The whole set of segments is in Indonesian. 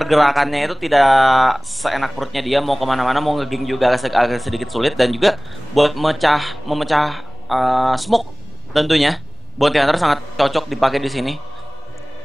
pergerakannya itu tidak seenak perutnya dia mau ke mana-mana mau ngeging juga agak, agak sedikit sulit dan juga buat mecah memecah uh, smoke tentunya Bounty Hunter sangat cocok dipakai di sini.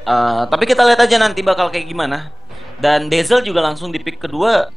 Uh, tapi kita lihat aja nanti bakal kayak gimana. Dan Diesel juga langsung di pick kedua.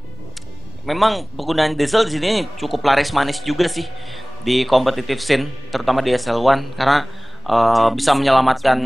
Memang penggunaan Diesel di sini cukup laris manis juga sih di competitive scene, terutama di SL1 karena uh, bisa menyelamatkan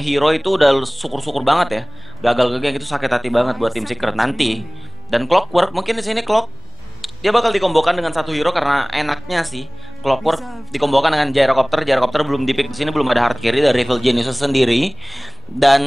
hero itu udah syukur-syukur banget ya. Gagal gagal itu sakit hati banget buat tim Secret nanti. Dan Clockwork mungkin di sini Clock dia bakal dikombokan dengan satu hero karena enaknya sih. Clockwork dikombokan dengan Gyrocopter. Gyrocopter belum dipik di sini belum ada hard carry dari Evil Genius sendiri. Dan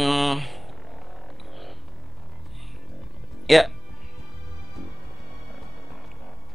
ya.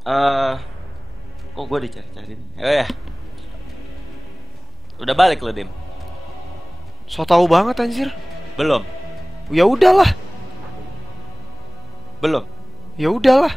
Uh, kok gue dicari-cari oh ya udah balik lo dim so tau banget anjir belum ya udahlah belum ya udahlah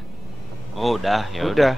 Oh udah ya udah.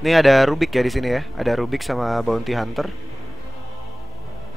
Nih ada Rubik ya di sini ya. Ada Rubik sama Bounty Hunter.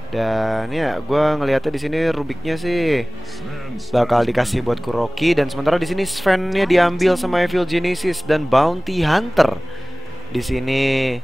Dan ya, gue ngelihatnya di sini Rubiknya sih bakal dikasih buat Kuroki dan sementara di sini Sven-nya diambil sama Evil Genesis dan Bounty Hunter. Di sini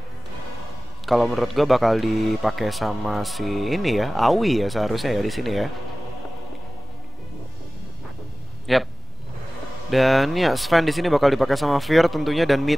kalau menurut gue bakal dipakai sama si ini ya, Awi ya seharusnya ya di sini ya. Yap. Dan ya Sven di sini bakal dipakai sama Fear tentunya dan mid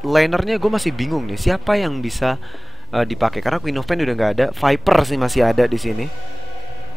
lanernya gue masih bingung nih siapa yang bisa uh, dipakai karena Queen of Pain udah nggak ada, Viper sih masih ada di sini.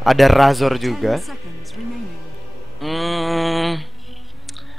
Ada Razor juga. Hmm,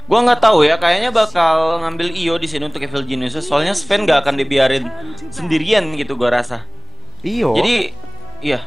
gua nggak tahu ya, kayaknya bakal ngambil Io di sini untuk Evil Genius. Soalnya Sven nggak akan dibiarin sendirian gitu gua rasa. Io. Jadi, iya.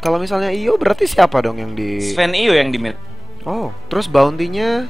Kalau misalnya Io berarti siapa dong yang di Sven Io yang di mid. Oh, terus bounty-nya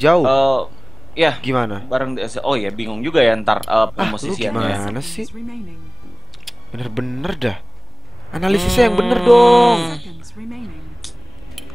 Jauh. Uh, ya. Gimana? Bareng oh ya bingung juga ya ntar uh, pemosisiannya. Ah, gimana sih? Bener-bener dah. Analisisnya hmm. yang bener dong.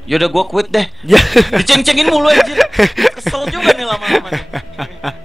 Yaudah gue quit deh ya. Diceng-cengin mulu aja Kesel juga nih lama-lama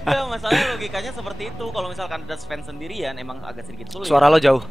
Ya masalahnya logikanya seperti itu Kalau misalkan ada Sven sendirian Emang agak sedikit sulit Suara lo jauh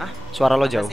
Hah? Suara lo jauh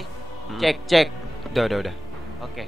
Hmm. Cek, cek Udah, udah, udah Oke okay.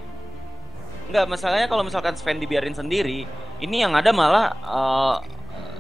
Enggak, masalahnya kalau misalkan Sven dibiarin sendiri, ini yang ada malah uh,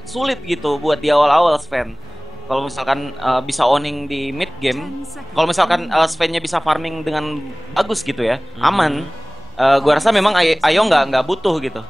sulit gitu buat di awal-awal Sven. Kalau misalkan uh, bisa owning di mid game, kalau misalkan uh, Svennya bisa farming dengan bagus gitu ya, mm-hmm. aman. Uh, gua rasa memang Ay Ayo nggak nggak butuh gitu.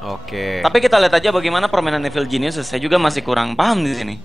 Oke. Okay. Tapi kita lihat aja bagaimana permainan Evil Genius. Saya juga masih kurang paham di sini.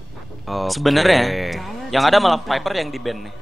Okay. Sebenarnya, yang ada malah Viper yang di band nih.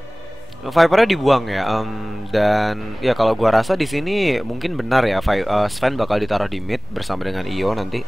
Vipernya dibuang ya, um, dan ya kalau gua rasa di sini mungkin benar ya, Vi uh, Sven bakal ditaruh di mid bersama dengan Io nanti.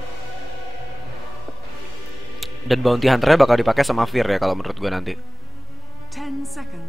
Dan Bounty Hunternya bakal dipakai sama Fear ya kalau menurut gua nanti.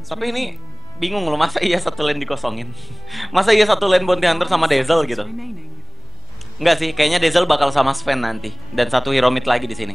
Tapi ini bingung loh masa iya satu lane dikosongin, masa iya satu lane Bounty Hunter sama Dazzle gitu. Enggak sih, kayaknya Dazzle bakal sama Sven nanti dan satu hero mid lagi di sini.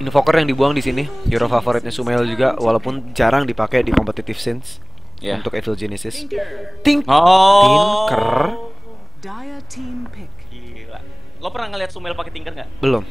Invoker yang dibuang di sini, hero favoritnya Sumail juga, walaupun jarang dipakai di competitive scenes yeah. untuk Evil Genesis. Tink, oh. Tinker. Gila. Lo pernah ngeliat Sumail pakai Tinker nggak? Belum.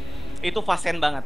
Itu fasen banget.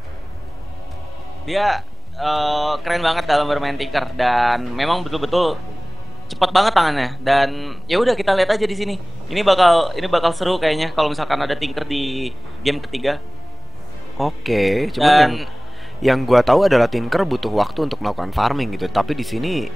Dia uh, keren banget dalam bermain Tinker dan memang betul-betul cepat banget tangannya dan ya udah kita lihat aja di sini. Ini bakal ini bakal seru kayaknya kalau misalkan ada Tinker di game ketiga Oke, cuman Dan, yang yang gua tahu adalah Tinker butuh waktu untuk melakukan farming gitu. Tapi di sini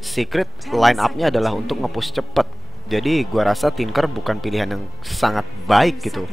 secret line up-nya adalah untuk ngepush cepet. Jadi gua rasa Tinker bukan pilihan yang sangat baik gitu.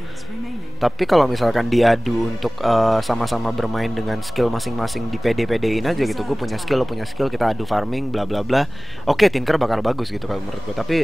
Tapi kalau misalkan diadu untuk uh, sama-sama bermain dengan skill masing-masing di PD-PDin aja gitu, gue punya skill, lo punya skill, kita adu farming, bla bla bla. Oke, Tinker bakal bagus gitu kalau menurut gue. Tapi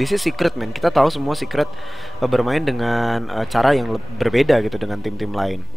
this is secret man. Kita tahu semua secret uh, bermain dengan uh, cara yang berbeda gitu dengan tim-tim lain.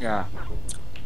Ya.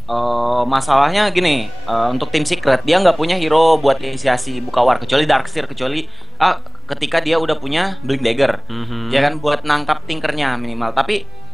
Uh, masalahnya gini, uh, untuk tim secret dia nggak punya hero buat inisiasi buka war kecuali Darkseer kecuali ah ketika dia udah punya Blink Dagger, mm-hmm. ya kan buat nangkap tinkernya minimal. Tapi eh,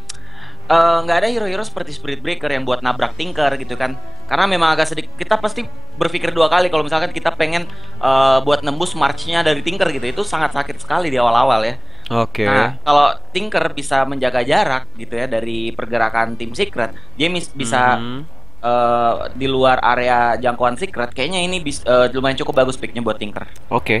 nggak uh, ada hero-hero seperti Spirit Breaker yang buat nabrak tinker gitu kan. Karena memang agak sedikit kita pasti berpikir dua kali kalau misalkan kita pengen uh, buat nembus marchnya dari tinker gitu itu sangat sakit sekali di awal-awal ya. Oke. Okay. Nah, kalau Tinker bisa menjaga jarak gitu ya dari pergerakan tim Secret, dia bisa mm -hmm. uh, di luar area jangkauan Secret. Kayaknya ini bis, uh, lumayan cukup bagus picknya buat Tinker. Oke. Okay.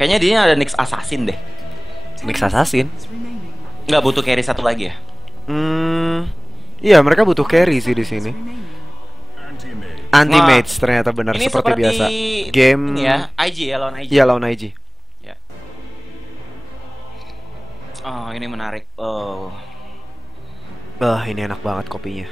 Kayaknya dia ada Nyx Assassin deh. Mix Assassin. Nggak butuh carry satu lagi ya? Hmm, iya mereka butuh carry sih di sini. Anti mates ternyata benar Ini seperti, biasa. Game ini ya, IG ya lawan IG. Iya lawan IG. Ya. Oh, ini menarik. Oh. Wah, ini enak banget kopinya.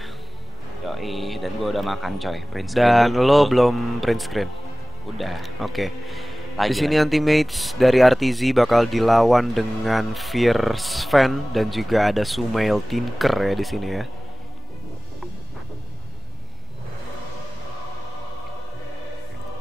Yoi, dan gua udah makan coy, print screen Dan lo belum print screen. udah. Oke. Lagi Di sini anti mates dari RTZ bakal dilawan dengan Fierce Fan dan juga ada Sumail Tinker ya di sini ya.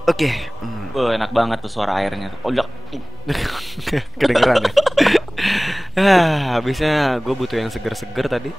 Oke, hmm. Wah, enak banget tuh suara airnya. Lihat. kedengeran ya. ah, habisnya gue butuh yang seger-seger tadi.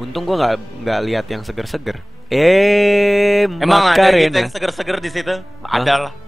Untung gue nggak nggak lihat yang seger-seger. Eh, Emang ada gitu Macarena. yang seger-seger di situ? Ada lah.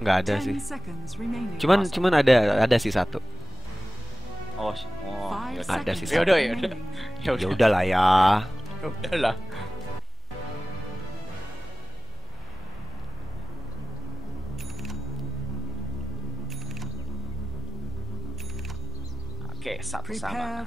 Nggak ada sih. Cuman cuman ada ada sih satu. Oh, oh yaudah. Ada sih Ya udah, ya udah. Ya Ya udah. udahlah ya. Ya udahlah. Oke, satu sama.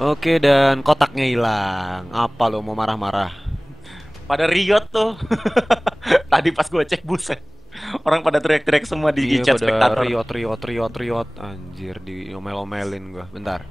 Oke dan kotaknya hilang. Apa lo mau marah-marah? Pada Riot tuh. Tadi pas gue cek buset. Orang pada teriak-teriak semua di Iya, chat spektator. riot riot riot riot anjir di omel-omelin gua. Bentar.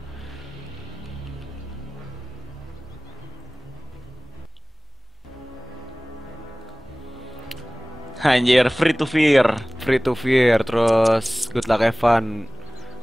Anjir, free to fear. Free to fear terus good luck Evan.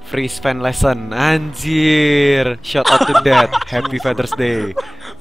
Free spend lesson. Anjir. Shout out to dad. Happy Father's Day.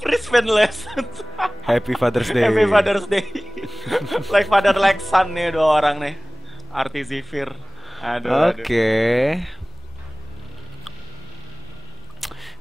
Free spend lesson. Happy Father's Day. Happy Father's Day. like father like son nih dua orang nih. Arti Zifir. Aduh, Oke. aduh.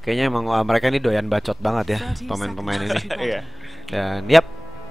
Kayaknya emang mereka ini doyan bacot banget ya 30 pemain-pemain ini. Iya. Dan yap,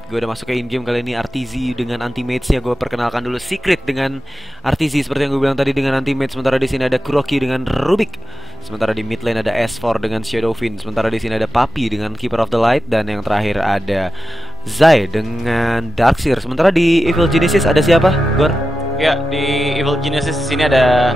gue udah masuk ke in game kali ini RTZ dengan anti nya gue perkenalkan dulu Secret dengan RTZ seperti yang gue bilang tadi dengan anti sementara di sini ada Kuroki dengan Rubik. Sementara di mid lane ada S4 dengan Shadowfin sementara di sini ada Papi dengan Keeper of the Light. Dan yang terakhir ada Zai dengan Darkseer. Sementara di Evil Genesis ada siapa Gor? Ya, di Evil Genesis di sini ada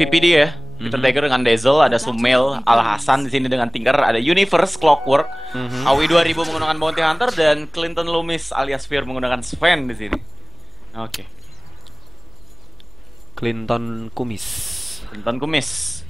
PPD ya. Peter Mhm. Dagger dengan Dazzle, ada Sumail, Al Hasan di sini dengan Tinker, ada Universe Clockwork, Mhm. Awi 2000 menggunakan Bounty Hunter dan Clinton Loomis alias Fear menggunakan Sven di sini. Oke. Clinton Kumis Clinton Kumis.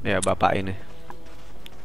ya bapak ini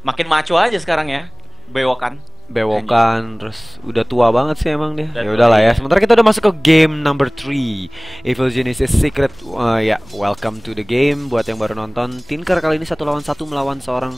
Makin maco aja sekarang ya. Bewokan. Bewokan terus udah tua banget sih emang dia. Ya udahlah ya iya. sementara kita udah masuk ke game number 3 Evil Genesis Secret Uh, ya welcome to the game. Buat yang baru nonton Tinker kali ini satu lawan satu melawan seorang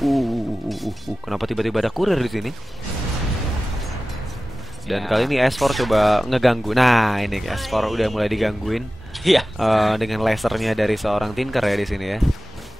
uh, uh, uh, uh, uh. kenapa tiba-tiba ada kurir di sini? Dan Ya. kali ini S4 coba ngeganggu. Nah ini S4 udah mulai digangguin. Iya, uh, dengan lasernya dari seorang Tinker ya di sini ya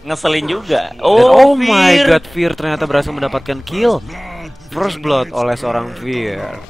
ngeselin juga. Oh, oh my god, Fear ternyata berhasil mendapatkan kill First blood oleh seorang Fear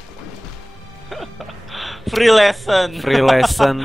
Free lesson. Free lesson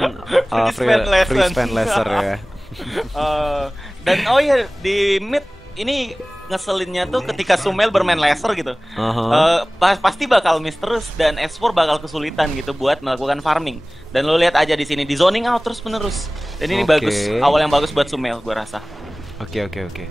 uh, Free free, spend lesson. free spend laser ya Eh, dan oh iya di mid ini ngeselinnya tuh ketika Sumel bermain laser gitu. Aha. Eh, pas- pasti bakal miss terus dan S4 bakal kesulitan gitu buat melakukan farming. Dan lo lihat aja di sini di zoning out terus menerus. Dan ini Oke. bagus awal yang bagus buat Sumel gua rasa. Oke oke oke.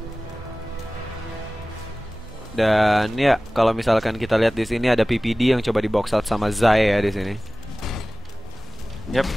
Dan ya kalau misalkan kita lihat di sini ada PPD yang coba di box out sama Zai ya di sini. Yep.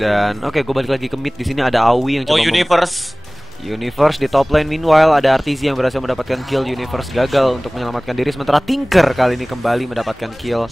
Dan oke gue balik lagi ke mid. Di sini ada Awi yang Oh coba mem- Universe. Universe di top lane. Meanwhile ada RTZ yang berhasil mendapatkan kill. Universe gagal untuk menyelamatkan diri. Sementara Tinker kali ini kembali mendapatkan kill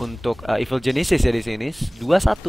untuk uh, Evil Genesis ya di sini 2-1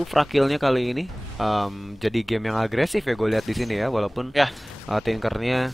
frakilnya kali ini Em, jadi game yang agresif ya gue lihat di sini ya walaupun Ya. uh, Tinkernya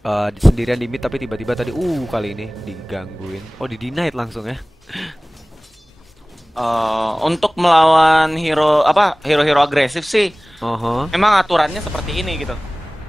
uh, di- sendirian di mid tapi tiba-tiba tadi uh kali ini digangguin oh di denied langsung ya Eh, untuk melawan hero apa hero-hero agresif sih Aha. memang aturannya seperti ini gitu.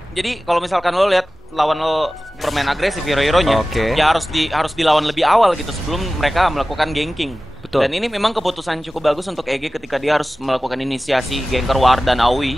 Jadi kalau misalkan lo lihat lawan lo bermain agresif hero-heronya, Oke. ya harus di harus dilawan lebih awal gitu sebelum mereka melakukan ganking. Betul. Dan ini memang keputusan cukup bagus untuk EG ketika dia harus melakukan inisiasi ganker War dan Aoi.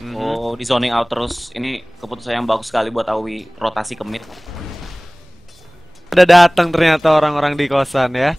Mhm. Oh, di zoning out terus. Ini keputusan yang bagus sekali buat Aoi rotasi ke mid. Udah datang ternyata orang-orang di kosan ya.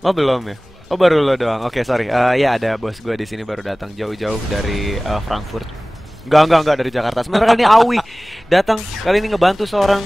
Oh belum ya? Oh baru lo doang. Oke sorry. Uh, ya ada bos gue di sini baru datang jauh-jauh dari uh, Frankfurt. Enggak enggak enggak dari Jakarta. Sebenarnya kali ini Awi datang kali ini ngebantu seorang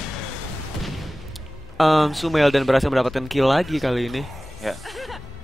um, Sumel dan berhasil mendapatkan kill lagi kali ini. Ya.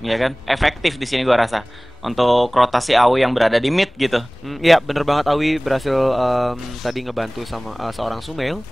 Iya kan? Efektif di sini gua rasa untuk rotasi Awi yang berada di mid gitu. Mm, iya, bener banget Awi berhasil um, tadi ngebantu sama uh, seorang Sumel.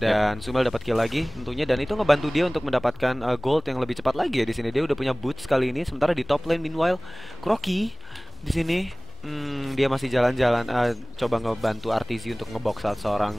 Dan yep. Sumel dapat kill lagi tentunya dan itu ngebantu dia untuk mendapatkan uh, gold yang lebih cepat lagi ya di sini. Dia udah punya boots kali ini sementara di top lane meanwhile Kroki di sini hmm, dia masih jalan-jalan uh, coba ngebantu Artizi untuk ngebox out seorang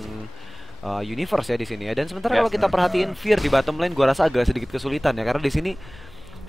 uh, universe ya di sini ya. Dan sementara yeah. kalau kita perhatiin Fear di bottom lane gua rasa agak sedikit kesulitan ya karena di sini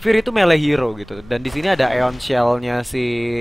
Fear itu melee hero gitu. Dan di sini ada Aeon Shell-nya si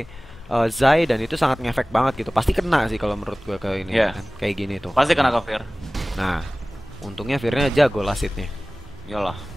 uh, Zai dan itu sangat ngefek banget gitu. Pasti kena sih kalau menurut gua ke ini yeah. kan. Kayak gini tuh. Pasti kena ke Fear. Nah, untungnya Fear-nya jago lasitnya. Iyalah.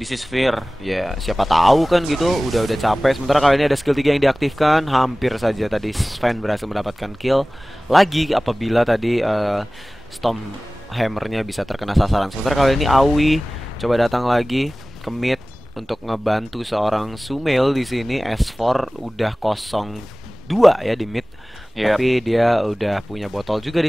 This is fear. Ya, yeah, siapa tahu kan gitu, udah udah capek. Sementara kali ini ada skill 3 yang diaktifkan, hampir saja tadi Sven berhasil mendapatkan kill. Lagi apabila tadi uh, Storm Hammernya bisa terkena sasaran. Sementara kali ini Awi coba datang lagi ke mid untuk ngebantu seorang Sumail di sini. S4 udah kosong dua ya di mid. Yep. Tapi dia udah punya botol juga di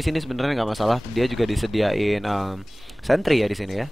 sini sebenarnya nggak masalah. Dia juga disediain um, sentry ya di sini ya.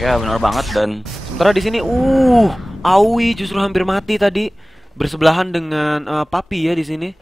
Ya benar banget dan sementara di sini uh Awi justru hampir mati tadi bersebelahan dengan uh, Papi ya di sini.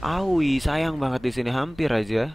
Awi sayang banget di sini hampir aja.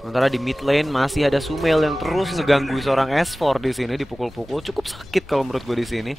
Sementara di mid lane masih ada Sumel yang terus ngeganggu seorang S4 di sini dipukul-pukul cukup sakit kalau menurut gue di sini.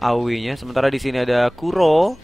Awinya. Sementara di sini ada Kuro.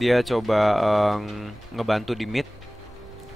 Dia coba um, ngebantu di mid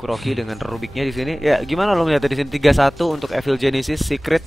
Kuroki dengan Rubiknya di sini. Ya, gimana lo melihat di sini 3-1 untuk Evil Genesis Secret?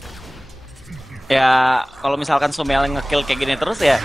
Ya, kalau misalkan Sumel ngekill kayak gini terus ya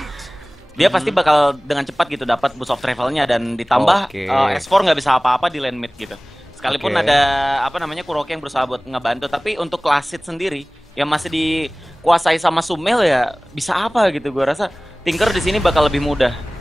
dia hmm. pasti bakal dengan cepat gitu dapat boost of travelnya dan ditambah okay. uh, eh, S4 nggak bisa apa-apa di lane mid gitu. Sekalipun okay. ada apa namanya Kuroki yang berusaha buat ngebantu, tapi untuk Klasit sendiri yang masih dikuasai sama Sumel ya bisa apa gitu. Gue rasa Tinker di sini bakal lebih mudah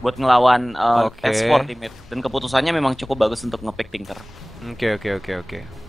buat ngelawan uh, okay. S4 Ultimate dan keputusannya memang cukup bagus untuk ngepick Tinker. Oke okay, oke okay, oke okay, oke.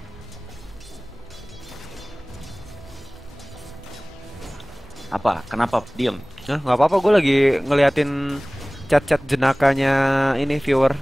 Apa? Kenapa diem? Nah, nggak apa-apa, gue lagi ngeliatin chat-chat jenakanya ini viewer.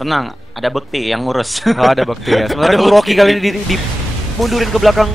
Tenang, ada Bekti yang ngurus. Oh, ada Bekti ya. Sementara Rocky kali ini di, di, mundurin ke belakang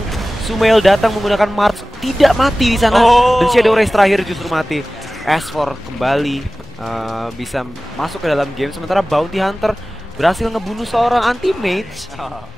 Sumail datang menggunakan Mars tidak mati di sana oh. dan Shadow Race terakhir justru mati. S4 kembali uh, bisa masuk ke dalam game sementara Bounty Hunter berhasil ngebunuh seorang anti mage.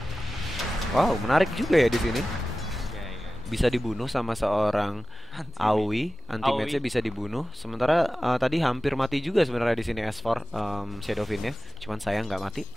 Wow, menarik juga ya di sini. Iya, iya. Bisa dibunuh sama seorang Aoi, anti mage bisa dibunuh. Sementara uh, tadi hampir mati juga sebenarnya di sini S4 um, Shadowfin ya. Cuman sayang nggak mati.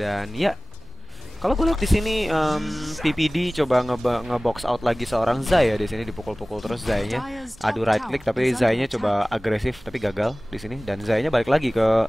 Dan ya kalau gue lihat di sini um, PPD coba ngebox nge out lagi seorang Zai ya di sini dipukul-pukul terus Zai-nya adu right click tapi Zai-nya coba agresif tapi gagal di sini dan Zai-nya balik lagi ke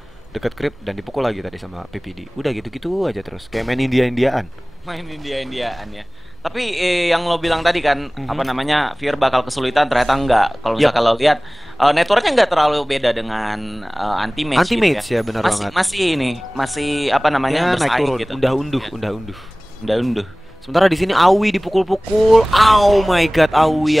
deket krip dan dipukul lagi tadi sama PPD. Udah gitu-gitu aja terus kayak main India-Indiaan. Main India-Indiaan ya. Tapi eh, yang lo bilang tadi kan mm -hmm. apa namanya Fear bakal kesulitan ternyata enggak. Kalau yep. kalau lihat uh, networknya enggak terlalu beda dengan uh, eh, anti match anti match gitu ya. ya benar masih, banget. Masih ini masih apa namanya ya, naik turun gitu. Undah unduh, ya. undah unduh. Undah unduh. Sementara di sini Awi dipukul-pukul. Oh my god, Awi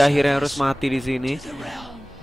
akhirnya harus mati di sini.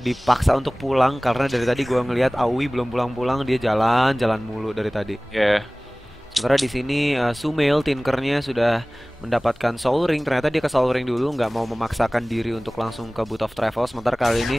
Dipaksa untuk pulang karena dari tadi gua ngelihat Awi belum pulang-pulang, dia jalan-jalan mulu dari tadi. Ya. Yeah. Sementara di sini uh, Sumail tinkernya sudah mendapatkan Soul Ring. Ternyata dia ke Soul Ring dulu, nggak mau memaksakan diri untuk langsung ke Boot of Travel. Sementara kali ini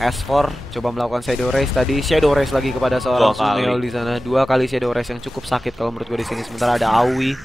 S4 coba melakukan Shadow Race tadi Shadow Race lagi kepada seorang Sumail di sana. Dua kali Shadow Race yang cukup sakit kalau menurut gue di sini. Sementara ada Awi.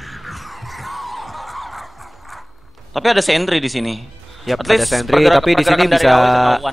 Tapi ada Sentry di sini. Ya, ada Sentry, tapi di sini bisa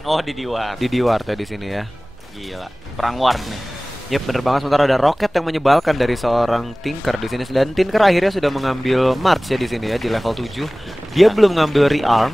Oh, di Diwart. Di Diwart ya di sini ya. Gila, perang Ward nih. Yep, bener banget. Sementara ada roket yang menyebalkan dari seorang Tinker di sini. Dan Tinker akhirnya sudah mengambil March ya di sini ya di level 7. Dia belum ngambil rearm.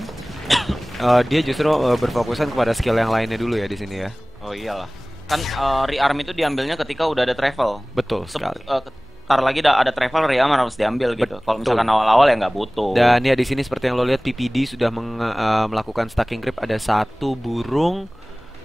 uh, dia justru uh, berfokusan kepada skill yang lainnya dulu ya di sini ya. Oh iyalah. Kan uh, rearm itu diambilnya ketika udah ada travel. Betul sekali. uh, tar lagi ada, ada travel rearm harus diambil gitu. Kalau misalkan awal-awal ya nggak butuh. Dan ya di sini seperti yang lo lihat PPD sudah meng, uh, melakukan stacking grip ada satu burung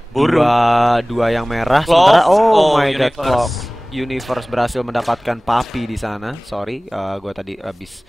Burung. Dua, dua yang merah. Sementara oh, oh my universe. god, Clove. Universe berhasil mendapatkan papi di sana. Sorry, uh, eh, gue tadi habis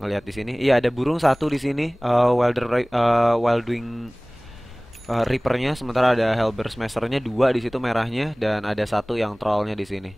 ngelihat di sini. Iya ada burung satu di sini. Uh, Wilder uh, Wildwing uh, Reapernya, sementara ada Hellbear Smashernya dua di situ merahnya dan ada satu yang trollnya di sini.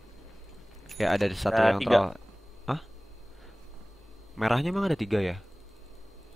Ya ada satu yang tiga. troll. Hah? Merahnya emang ada tiga ya?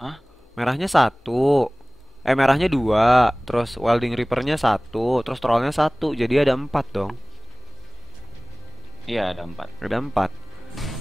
Hah? Merahnya satu. Eh merahnya dua. Terus Wilding Reapernya satu. Terus trollnya satu. Jadi ada empat dong. Iya ada empat. Ada empat.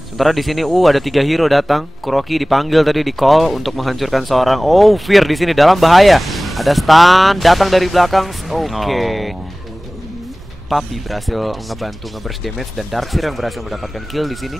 Sementara di sini, uh ada tiga hero datang. Kuroki dipanggil tadi di call untuk menghancurkan seorang. Oh, Fear di sini dalam bahaya. Ada stun datang dari belakang. Oke. Oh. Papi berhasil ngebantu ngeburst damage dan Darkseer yang berhasil mendapatkan kill di sini.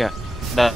Ya. Dan,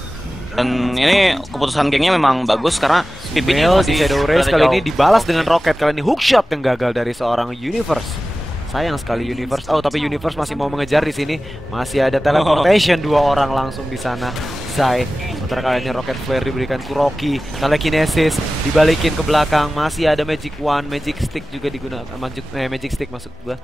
dan ini keputusan gengnya memang bagus karena pipinya di Shadow Race kali ini dibalas dengan roket kali ini hookshot yang gagal dari seorang Universe. Sayang sekali Universe. Oh, tapi Universe masih mau mengejar di sini. Masih ada teleportation dua orang langsung di sana. Zai. Sementara kali ini rocket flare diberikan Kuroki, telekinesis dibalikin ke belakang. Masih ada Magic Wand, Magic Stick juga digunakan. Magic, eh, Magic Stick maksud gua.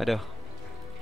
Aduh.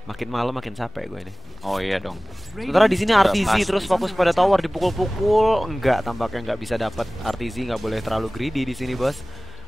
Makin malam makin capek gue ini. Oh iya dong. Sementara di sini RTZ terus fokus pada tower dipukul-pukul. Enggak, tampaknya nggak bisa dapat RTZ nggak boleh terlalu greedy di sini, Bos.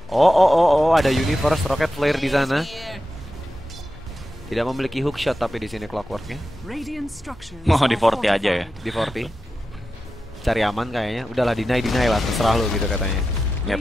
Oh, oh, oh, oh, ada Universe Rocket Flare di sana. Tidak memiliki hookshot tapi di sini clockworknya Mau di 40 aja ya. di 40. Cari aman kayaknya. Udahlah deny deny lah terserah lu gitu katanya. Yep.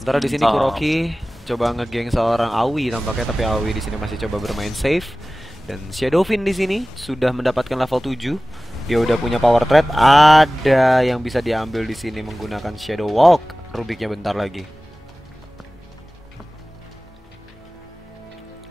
Sementara di sini Oh. Kuroki coba ngegeng seorang Awi tampaknya tapi Awi di sini masih coba bermain safe. Dan Shadowfin di sini sudah mendapatkan level 7. Dia udah punya power threat. Ada yang bisa diambil di sini menggunakan Shadow Walk. Rubiknya bentar lagi.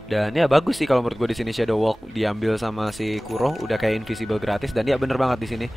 Dan ya bagus sih kalau menurut gue di sini Shadow Walk diambil sama si Kuro udah kayak invisible gratis dan ya bener banget di sini.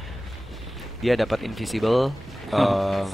Dia dapat invisible em,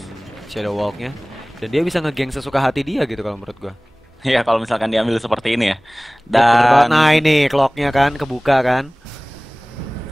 Shadow Walknya. Dan dia bisa ngegeng sesuka hati dia gitu kalau menurut gua. Iya kalau misalkan diambil seperti ini ya. Ya. Dan nah ini clocknya kan kebuka kan?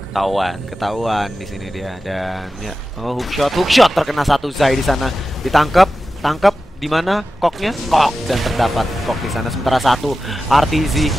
Ketahuan. ketahuan di sini dia. Dan ya oh hookshot hookshot terkena satu Zai di sana. Ditangkap tangkap di mana koknya kok dan terdapat kok di sana. Sementara satu RTZ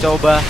coba.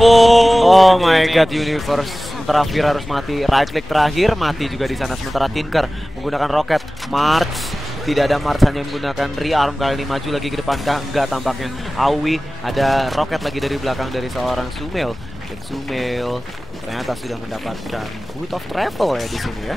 Oh my god universe Sementara Fir harus mati. Right click terakhir mati juga di sana. Sementara Tinker menggunakan roket March. Tidak ada March hanya menggunakan rearm kali ini. Maju lagi ke depan kah? Enggak tampaknya. Awi ada roket lagi dari belakang dari seorang Sumel dan Sumel ternyata sudah mendapatkan boot of travel ya di sini ya.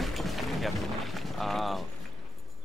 Uh,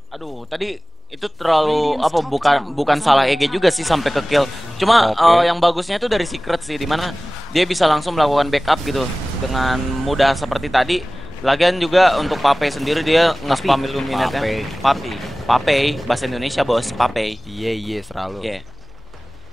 aduh, tadi itu terlalu apa bukan bukan salah EG juga sih sampai ke kill. Cuma Oke. uh, yang bagusnya itu dari secret sih di mana dia bisa langsung melakukan backup gitu dengan mudah seperti tadi. Lagian juga untuk Pape sendiri dia nge-spam illuminate-nya. Pape. Pape. Pape bahasa Indonesia, Bos. Pape. Iya iya selalu. Iya.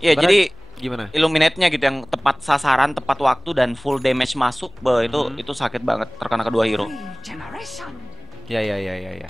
Iya, Sebenarnya jadi gimana? illuminate-nya gitu yang tepat sasaran, tepat waktu dan full damage masuk, bah, itu Mhm. itu sakit banget terkena kedua hero. Ya ya ya ya ya.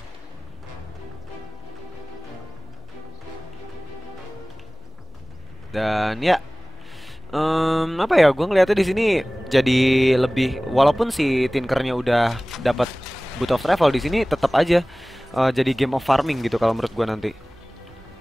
Dan ya em, apa ya? Gue ngeliatnya di sini jadi lebih walaupun si Tinkernya udah dapat boot of travel di sini tetap aja eh, jadi game of farming gitu kalau menurut gue nanti.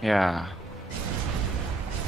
Ya.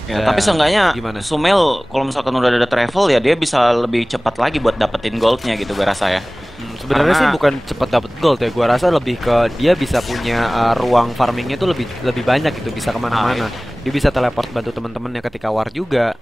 Ya, Dan tapi seenggaknya gimana? Sumel kalau misalkan udah ada travel ya dia bisa lebih cepat lagi buat dapetin goldnya gitu gue rasa ya. Hmm, Sebenarnya sih bukan cepat dapat gold ya. Gua rasa lebih ke dia bisa punya uh, ruang farmingnya tuh lebih lebih banyak gitu, bisa ke mana-mana. Dia bisa teleport bantu teman-temannya ketika war juga.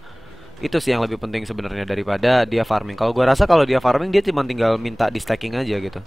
Itu sih yang lebih penting sebenarnya daripada dia farming. Kalau gua rasa kalau dia farming dia cuma tinggal minta di stacking aja gitu.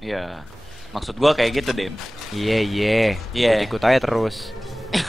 Iya. Maksud gua kayak gitu, Dem. Iya iya. Iya. Ikut aja terus.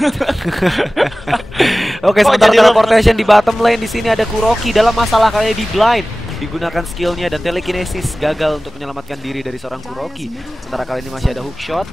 Oke, Kok sementara teleportation di bottom lane di sini ada Kuroki dalam masalah kali di blind. Digunakan skillnya dan telekinesis gagal untuk menyelamatkan diri dari seorang Kuroki. Sementara kali ini masih ada hookshot.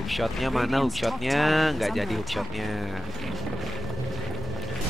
Hookshotnya mana? Hookshotnya nggak jadi hookshotnya.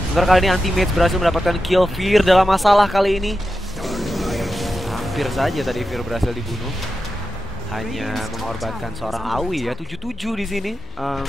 Sementara kali ini anti-mage berhasil mendapatkan kill Fear dalam masalah kali ini. Hampir saja tadi Fear berhasil dibunuh. Hanya mengorbankan seorang Awi ya 77 di sini. Em,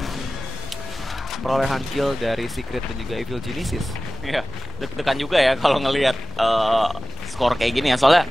perolehan kill dari Secret dan juga Evil Genesis. Iya. Deg-degan juga ya kalau ngelihat eh, skor kayak gini ya. Soalnya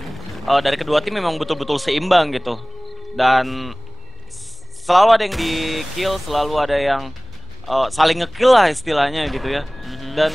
eh, dari kedua tim memang betul-betul seimbang gitu. Dan selalu ada yang di kill, selalu ada yang eh, saling ngekill lah istilahnya gitu ya. Dan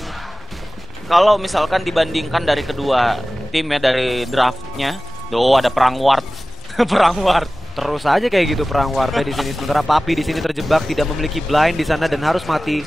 kalau misalkan dibandingkan dari kedua tim ya dari draftnya, oh ada perang ward, perang ward. Terus aja kayak gitu perang warga di sini. Sementara Papi di sini terjebak tidak memiliki blind di sana dan harus mati.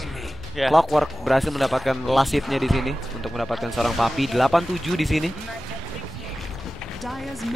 Yeah. Clockwork berhasil mendapatkan last hit-nya di sini untuk mendapatkan seorang Papi 87 di sini.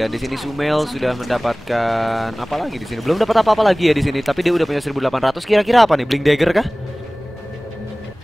Dan di sini Sumel sudah mendapatkan apa lagi di sini? Belum dapat apa-apa lagi ya di sini, tapi dia udah punya 1800. Kira-kira apa nih? Blink Dagger kah?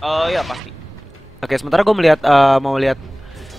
Oh ya pasti. Oke, sementara gue melihat uh, mau lihat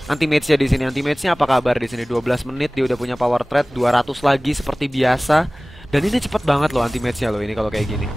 anti nya di sini. Anti nya apa kabar di sini? 12 menit dia udah punya power threat 200 lagi seperti biasa. Dan ini cepet banget loh anti nya loh ini kalau kayak gini.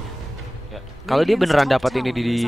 Kalau dia beneran dapat ini di, di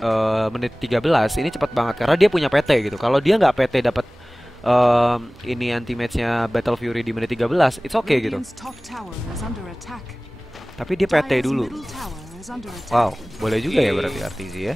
uh, menit 13, ini cepat banget karena dia punya PT gitu. Kalau dia nggak PT dapat um, ini anti match-nya Battle Fury di menit 13, it's okay gitu. Tapi dia PT dulu. Wow, boleh juga ya berarti RTZ ya.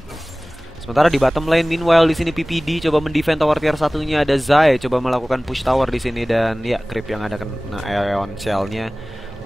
Sementara di bottom lane meanwhile di sini PPD coba mendefend tower tier satunya. Ada Zai coba melakukan push tower di sini dan ya creep yang ada kena Aeon Shell-nya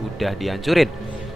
udah dihancurin.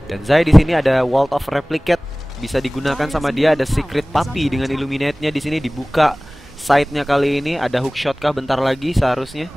Dan Zai di sini ada Wall of Replicate. Bisa digunakan sama dia. Ada secret puppy dengan illuminate-nya di sini. Dibuka side-nya kali ini. Ada hook shot kah bentar lagi seharusnya.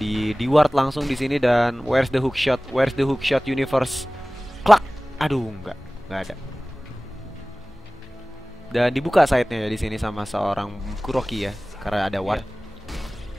Di di ward langsung di sini dan where's the hook shot? Where's the hook shot universe? Klak aduh enggak enggak ada dan dibuka side-nya ya di sini sama seorang Kuroki ya karena ada ward iya.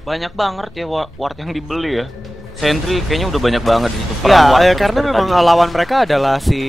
banyak banget ya ward yang dibeli ya Sentry kayaknya udah banyak banget di situ. Ya, ya karena memang tadi. lawan mereka adalah si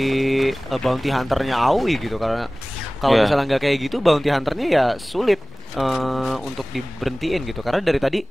uh, bounty hunternya Aoi gitu karena kalau yeah. misalnya nggak kayak gitu bounty hunternya ya sulit uh, untuk diberhentiin gitu karena dari tadi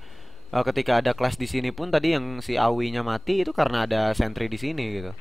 uh, ketika ada clash di sini pun tadi yang si Aoi-nya mati itu karena ada sentry di sini gitu.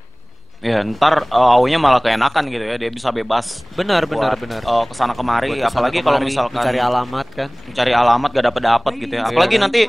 Ya, ntar uh, Aoi-nya malah keenakan gitu ya, dia bisa bebas. Benar, benar, benar. Uh, ke sana kemari, ke sana apalagi kalau misalkan mencari alamat kan. Mencari alamat gak dapet dapet gitu ya. Apalagi nanti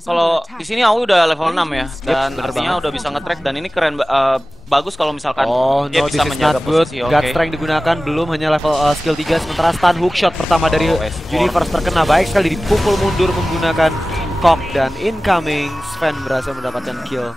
kalau di sini aku udah level 6 ya dan yep, artinya udah bisa nge-track dan ini keren uh, bagus kalau misalkan oh, dia no, bisa menjaga posisi. Okay. God strength digunakan belum hanya level uh, skill 3 sementara stun hook shot pertama dari oh, Universe terkena baik sekali dipukul mundur menggunakan Cock dan incoming Sven berhasil mendapatkan kill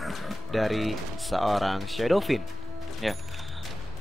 dari seorang Shadowfin. Ya. Yeah.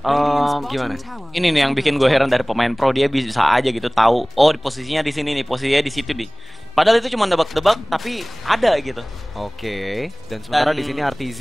Um, gimana? Ini nih yang bikin gue heran dari pemain pro dia bisa aja gitu tahu oh di posisinya di sini nih posisinya di situ di Padahal itu cuma debak-debak tapi ada gitu. Oke. Dan sementara Dan... di sini RTZ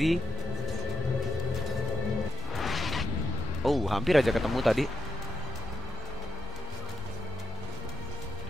Oh, hampir aja ketemu tadi.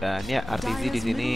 Dan ya RTZ di sini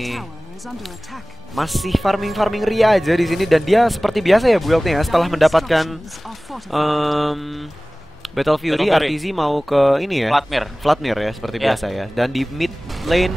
masih farming farming ria aja di sini dan dia seperti biasa ya buildnya ya setelah mendapatkan um, Battle Fury RTZ mau ke ini ya Flatmir Flatmir ya seperti yeah. biasa ya dan di mid lane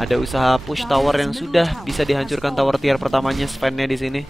ada usaha push tower yang sudah bisa dihancurkan tower tier pertamanya Sven-nya di sini.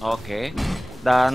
Oke. Dan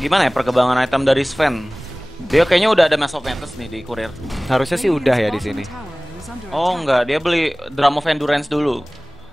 gimana ya perkembangan item dari Sven? Dia kayaknya udah ada Mass of Madness nih di kurir. Harusnya sih udah ya di sini. Oh enggak, dia beli Drum of Endurance dulu.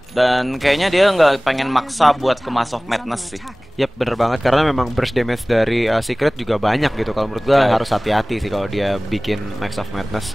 Dan kayaknya dia nggak pengen maksa buat ke Mass of Madness sih. Yap, bener banget karena memang burst damage dari uh, Secret juga banyak gitu. Kalau menurut gua ya. harus hati-hati sih kalau dia bikin Max of Madness.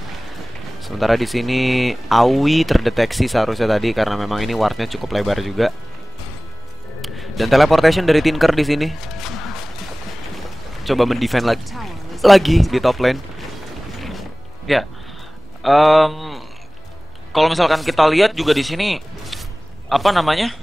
Sementara di sini Awi terdeteksi seharusnya tadi karena memang ini wardnya cukup lebar juga. Dan teleportation dari Tinker di sini. Coba mendefend lagi lagi di top lane. Ya. Um, kalau misalkan kita lihat juga di sini apa namanya?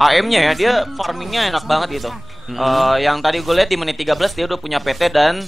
AM-nya ya, dia farmingnya enak banget gitu. Mm -hmm. uh, yang tadi gue lihat di menit 13 dia udah punya PT dan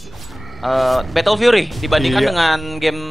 uh, Battle Fury dibandingkan iya. dengan game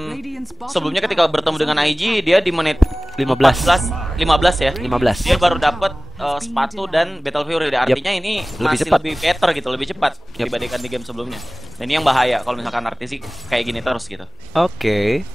sebelumnya ketika bertemu dengan IG dia di menit 15 14, 15 ya 15 dia baru dapat uh, sepatu dan Battle Fury artinya yep. ini lebih masih cepat. lebih better gitu lebih cepat yep. dibandingkan di game sebelumnya dan ini yang bahaya kalau misalkan artis kayak gini terus gitu oke okay.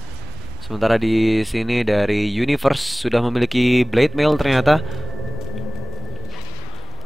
Sementara di sini dari Universe sudah memiliki Blade Mail ternyata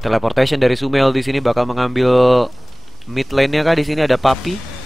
teleportation dari Sumel di sini bakal mengambil mid lane-nya kah di sini ada Papi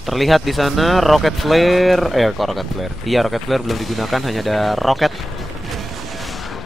Terlihat di sana rocket flare, eh kok rocket flare? Iya rocket flare belum digunakan, hanya ada rocket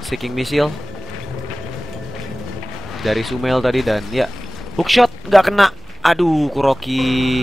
seeking missile dari Sumel tadi dan ya hookshot nggak kena. Aduh Kuroki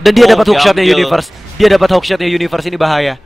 dan dia oh, dapat hookshotnya Universe. Dia dapat hookshotnya Universe ini bahaya.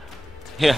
Ya.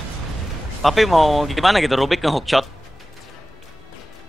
Tapi mau gimana gitu Rubik nge hookshot?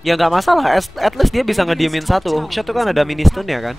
Ya nggak masalah, at least dia bisa ngediemin satu. Hookshot itu kan ada mini stun ya kan?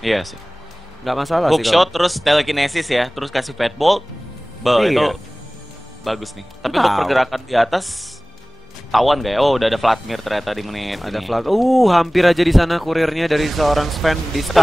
Iya sih nggak masalah Hook sih shot terus telekinesis ya terus kasih fat ball bah iya. itu bagus nih tapi untuk pergerakan di atas tawan gak ya? Oh udah ada Vladimir ternyata di menit Ada flag. Uh, hampir aja di sana kurirnya dari seorang Sven di stun.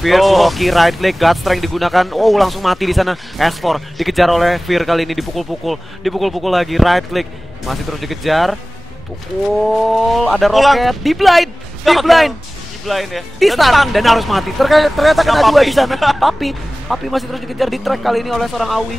Fear Oh. Rocky right leg God strength digunakan. Oh, langsung mati di sana. S4 dikejar oleh Fear kali ini dipukul-pukul. Dipukul-pukul lagi right click. Masih terus dikejar. Pukul. Ada Pulang. roket. Di blind. Di blind. Di blind ya. Di Dan stun dan harus mati. Ternyata, ternyata kena dua di sana. Papi. Papi masih terus dikejar di track kali ini oleh seorang Awi.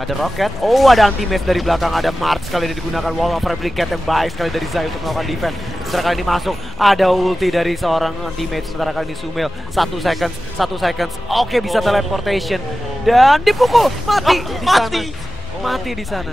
Ada roket. Oh, ada anti match dari belakang. Ada March kali ini digunakan wall of replicate yang baik sekali dari Zai untuk melakukan defense. Sementara kali ini masuk. Ada ulti dari seorang match. Sementara kali ini Sumel. Satu seconds. Satu seconds. Oke, bisa Oh. teleportation. Dan dipukul. Mati Oh, di mati. sana. Mati di sana.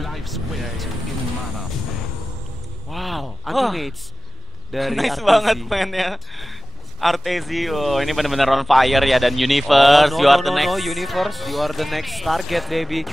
Wow, anti Wah. match dari nice RTZ. banget mainnya. Artezi, oh ini benar-benar on fire ya dan Universe, Oh, no, you are no, the no, next. no, Universe, you are the next target, baby.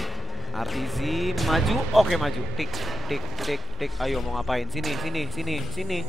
RTZ maju, oke maju. Tik, tik, tik, tik. Ayo mau ngapain? Sini, sini, sini, sini.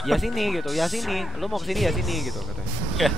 Ya sini gitu, ya sini. Lu mau ke sini ya sini gitu katanya. Ya,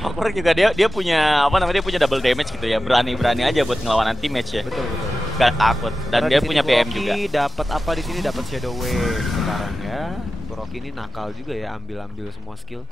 Awkward juga dia dia punya apa namanya dia punya double damage gitu ya berani-berani aja buat ngelawan anti match ya Betul betul. gak takut dan Karena dia punya PM Kuroki juga Dapat apa di sini? Dapat Shadow Wave sekarang ya. Kuroki ini nakal juga ya, ambil-ambil semua skill.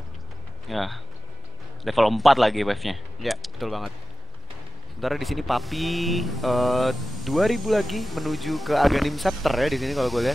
ya level 4 lagi wave nya Ya, betul banget. Sementara di sini Papi eh 2000 lagi menuju ke Aghanim Scepter ya di sini kalau gue lihat.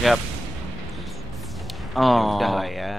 yap oh Udah lah ya.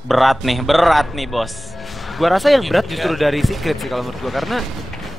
berat nih berat nih bos Gua rasa yang berat justru dari Secret sih kalau menurut gua karena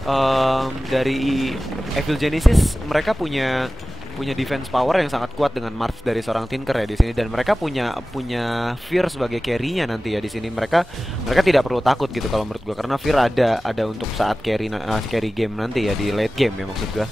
em, dari Evil Genesis mereka punya punya defense power yang sangat kuat dengan March dari seorang Tinker ya di sini. Dan mereka punya punya Fear sebagai carry-nya nanti ya di sini. Mereka mereka tidak perlu takut gitu kalau menurut gua. Karena Fear ada ada untuk saat carry eh, carry game nanti ya di late game ya maksud gua.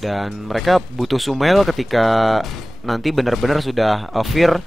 Dan mereka butuh Sumail ketika nanti benar-benar sudah uh, Fear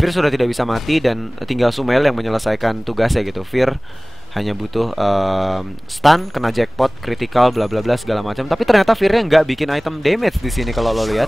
Fear sudah tidak bisa mati dan tinggal Sumail yang menyelesaikan tugasnya gitu. Fear hanya butuh um, stun, kena jackpot, critical, bla bla bla segala macam. Tapi ternyata Fear-nya nggak bikin item damage di sini kalau lo lihat.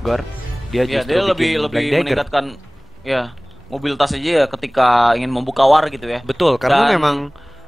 Gor, dia ya justru dia lebih bikin lebih Dagger. meningkatkan ya mobilitas aja ya ketika ingin membuka war gitu ya Betul, karena Dan- memang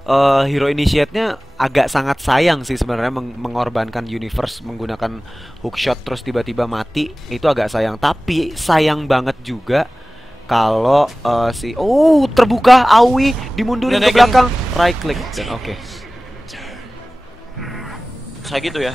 uh, hero initiate-nya agak sangat sayang sih sebenarnya meng- mengorbankan universe menggunakan hookshot terus tiba-tiba mati itu agak sayang. Tapi sayang banget juga kalau uh, si oh terbuka Awi dimundurin Dan ke kan- belakang right click dan oke. saya gitu ya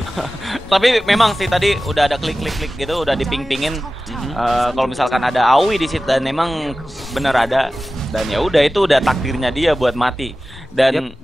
tapi memang sih tadi udah ada klik klik klik gitu udah diping-pingin Mhm. Eh, kalau misalkan ada Awi di situ dan memang bener ada dan ya udah itu udah takdirnya dia buat mati dan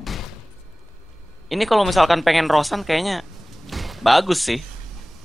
ini kalau misalkan pengen Rosan kayaknya bagus sih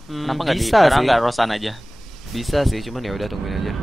Hmm, kenapa nggak di sih. nggak Rosan aja Bisa sih, cuman ya udah tungguin aja.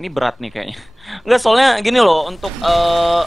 Ini berat nih kayaknya. Enggak soalnya gini loh untuk eh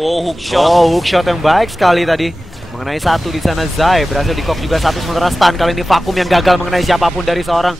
oh hookshot Oh, hookshot yang baik sekali tadi. Mengenai satu di sana Zai berhasil dikok juga satu sementara stun kali ini vakum yang gagal mengenai siapa pun dari seorang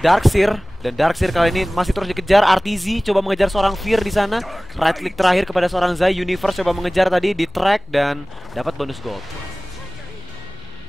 Darkseer dan Darkseer kali ini masih terus dikejar. RTZ coba mengejar seorang Fear di sana. Right click terakhir kepada seorang Zai. Universe coba mengejar tadi di track dan dapat bonus gold.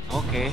Oke.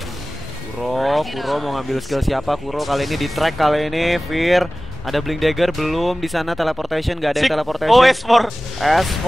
Kuro Kuro mau ngambil skill siapa? Kuro kali ini di track kali ini. Fear ada Blink Dagger belum di sana? Teleportation nggak ada yang teleportation. Oh S4 S4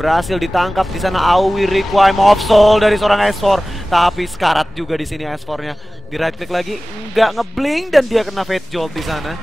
berhasil ditangkap di sana. Awi require of soul dari seorang S4 tapi sekarat juga di sini S4-nya di right click lagi nggak ngeblink dan dia kena fate jolt di sana.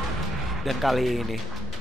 Dan kali ini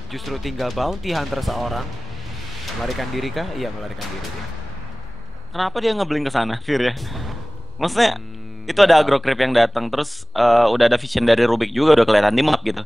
justru tinggal bounty hunter seorang. Melarikan diri kah? Iya melarikan diri dia. kenapa dia ngeblink ke sana Fir ya? Maksudnya Hmm, itu ada agro creep yang datang terus eh, udah ada vision dari Rubik juga udah kelihatan di map gitu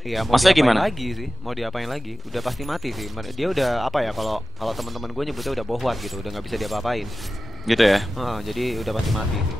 Iya, mau Maksudnya gimana? lagi sih? Mau diapain lagi? Udah pasti mati sih. Dia udah apa ya kalau kalau teman-teman gue nyebutnya udah bohwat gitu, udah nggak bisa diapa-apain. gitu ya Heeh, jadi udah pasti mati sih.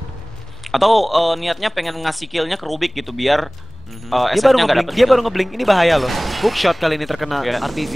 atau eh, niatnya pengen ngasih killnya ke Rubik gitu biar Mhm. eh, dia baru ngeblink, dia kill. baru ngeblink. Ini bahaya loh. Hook shot kali ini terkena Iya. RTZ.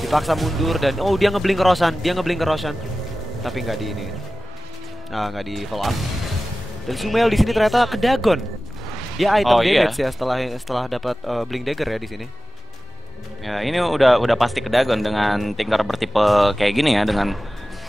Dipaksa mundur dan oh dia ngeblink ke Rosan, dia ngeblink ke Rosan. Tapi nggak di ini. Nah, nggak di follow up. Dan Sumail di sini ternyata ke Dagon. Dia item Oh, iya. damage ya setelah setelah dapat eh, blink dagger ya di sini. Ya ini udah udah pasti kedagon dengan Tinker bertipe kayak gini ya dengan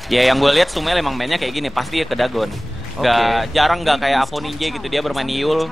ya yang gue lihat Sumel emang mainnya kayak gini pasti ya kedagon. Gak jarang nggak kayak Avo Ninja gitu dia bermain Yul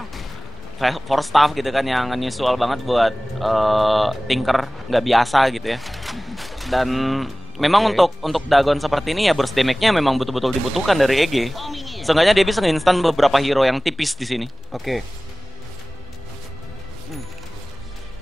for staff gitu kan yang unusual banget buat eh, Tinker nggak biasa gitu ya. Dan Memang Oke. untuk untuk Dagon seperti ini ya burst damage-nya memang betul-betul dibutuhkan dari EG. Seenggaknya dia bisa nginstan beberapa hero yang tipis di sini. Oke,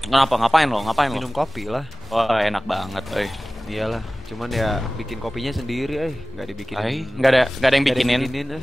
Kenapa? Ngapain lo? Ngapain lo? minum kopi lah. Wah, enak banget, euy. Iyalah, cuman ya bikin kopinya sendiri, eh, nggak dibikin. Ay, nggak ada nggak ada yang Nggak ada bikinin. eh.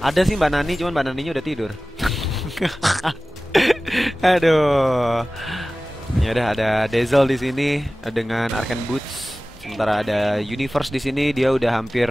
Ada sih Mbak Nani, cuman Mbak Naninya udah tidur. Aduh. Ya udah ada Dazzle di sini dengan Arcane Boots. Sementara ada Universe di sini, dia udah hampir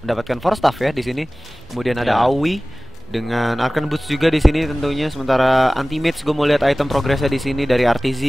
mendapatkan four staff ya di sini. Kemudian ada Ya. Aoi dengan Arcane Boots juga di sini tentunya. Sementara Anti Mage gue mau lihat item progresnya di sini dari RTZ.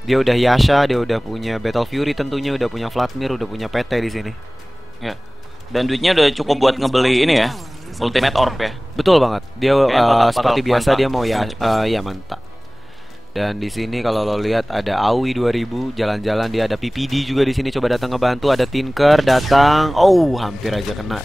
Dia udah Yasha, dia udah punya Battle Fury tentunya, udah punya Vladimir, udah punya PT di sini. Ya. Dan duitnya udah cukup buat ngebeli ini ya. Ultimate Orb ya. Betul banget. Dia uh, seperti biasa mantap. dia mau ya uh, ya mantap. Dan di sini kalau lo lihat ada Aoi 2000 jalan-jalan dia ada PPD juga di sini coba datang ngebantu ada Tinker datang. Oh, hampir aja kena.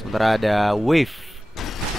Sementara ada Wave.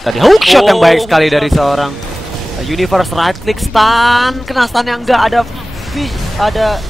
Tadi hook shot yang Oh, baik sekali hook dari seorang Universe right click stun. Kena stun yang enggak ada fish ada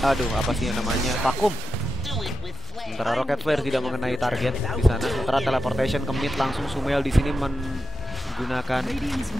aduh apa sih yang namanya? Vakum. Sementara Rocket Flare tidak mengenai target di sana. Sementara teleportation ke mid langsung Sumail di sini menggunakan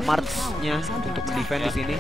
march-nya untuk defend di sini.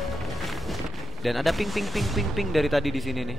Dan ada ping ping ping ping ping dari tadi di sini nih.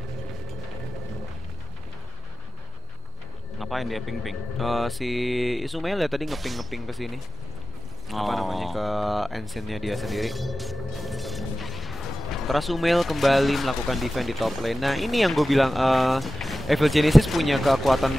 Ngapain dia ping-ping? Eh, si Sumail ya tadi ngeping ngeping ke sini. Apa Oh. namanya ke ancient-nya dia sendiri. Sementara Sumail kembali melakukan defend di top lane. Nah ini yang gue bilang eh Evil Genesis punya kekuatan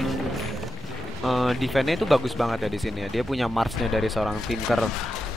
eh defendnya itu bagus banget ya di sini ya. Dia punya march-nya dari seorang Tinker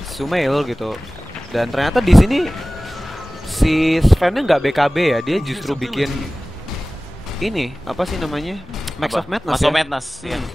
Sumail gitu. Dan ternyata di sini si Sven-nya nggak BKB ya. Dia justru bikin ini apa sih namanya? Max Apa? of Madness. Max ya? of Madness, iya. Hmm.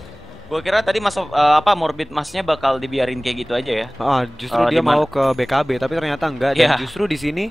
Gue kira tadi Mas of- eh, apa Morbid Masnya bakal dibiarin kayak gitu aja ya. Ah, justru Eh, dia di mana- mau ke BKB tapi ternyata enggak dan Iya. justru di sini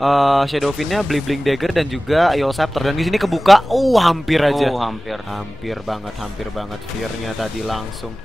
eh Shadowfinnya Bling Dagger dan juga Iol Scepter dan di sini kebuka. Oh, hampir aja. Oh, hampir. Hampir banget, hampir banget Fear-nya tadi langsung.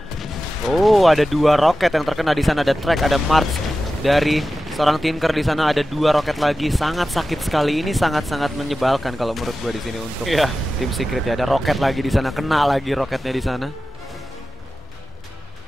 Oh, ada dua roket yang terkena di sana, ada track, ada march dari seorang Tinker di sana, ada dua roket lagi. Sangat sakit sekali. Ini sangat-sangat menyebalkan kalau menurut gua di sini untuk Iya. tim Secret ya. Ada roket lagi di sana, kena lagi roketnya di sana.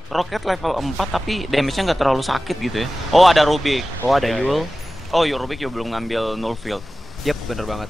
Roket level 4 tapi damage-nya nggak terlalu sakit gitu ya. Oh, ada Rubik. Oh, ada Iya, Yul. Oh, yo Rubik juga belum ngambil null field. Yep, bener banget.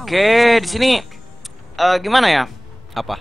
Oke, di sini eh, gimana ya? Apa?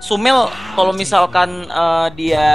Sumel kalau misalkan eh, dia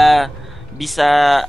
bisa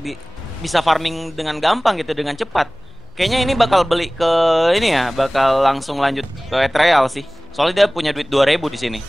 bi- bisa farming dengan gampang gitu dengan cepat. Kayaknya ini bakal beli ke ini ya, bakal langsung lanjut ke trial sih. Soalnya dia punya duit 2000 di sini.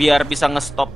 Biar bisa nge-stop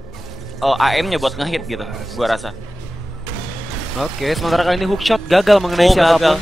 eh, AM-nya buat ngehit gitu, gua rasa. Oke, sementara kali ini hookshot gagal mengenai Oh, siapa pun. gagal.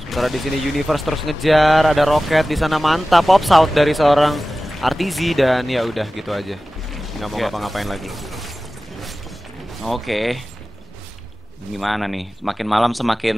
Sementara di sini Universe terus ngejar, ada roket di sana mantap, pops out dari seorang RTZ dan ya udah gitu aja. Nggak mau Oke. ngapa-ngapain lagi. Oke. Gimana nih? Semakin malam semakin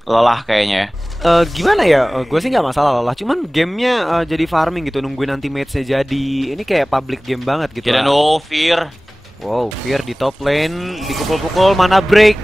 lelah kayaknya ya. Eh gimana ya? gue sih nggak masalah lah. Cuman gamenya eh, jadi farming gitu, nungguin nanti match-nya jadi. Ini kayak public game banget gitu. Kira no fear. Wow, Fear di top lane, dipukul-pukul, mana break.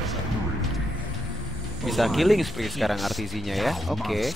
Bisa killing spree sekarang RTZ-nya ya. Oke.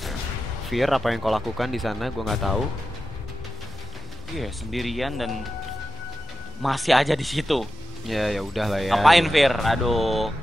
Fear apa yang kau lakukan di sana? Gue nggak tahu. Iya, sendirian dan masih aja di situ. Ya ya udah lah ya. Ngapain Fir? Aduh.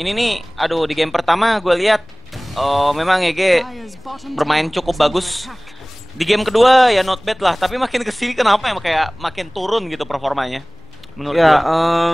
Ini nih, aduh di game pertama gue lihat oh memang EG bermain cukup bagus. Di game kedua ya not bad lah, tapi makin ke sini kenapa ya kayak makin turun gitu performanya. Menurut ya, gua.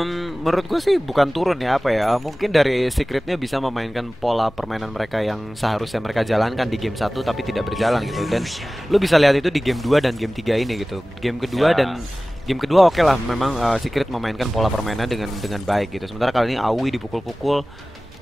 em, menurut gue sih bukan turun ya apa ya. Mungkin dari secretnya bisa memainkan pola permainan mereka yang seharusnya mereka jalankan di game 1 tapi tidak berjalan gitu. Dan lu bisa lihat itu di game 2 dan game 3 ini gitu. Game kedua Ya. dan game kedua oke lah memang eh, secret memainkan pola permainan dengan dengan baik gitu. Sementara kali ini Awi dipukul-pukul.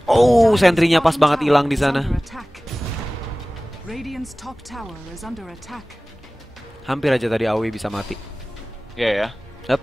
Oh, sentrinya pas banget hilang di sana. Radiant's top tower is under attack. Hampir aja tadi Awi bisa mati. Iya ya. Yep.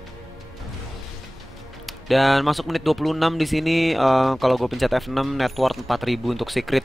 Dan masuk menit 26 di sini eh, kalau gue pencet F6 net worth 4000 untuk secret.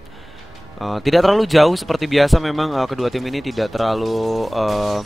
Eh, tidak terlalu jauh seperti biasa memang eh, kedua tim ini tidak terlalu eh,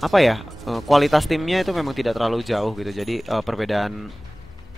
apa ya? eh, kualitas timnya itu memang tidak terlalu jauh gitu. Jadi eh, perbedaan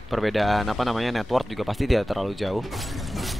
perbedaan apa namanya network juga pasti tidak terlalu jauh.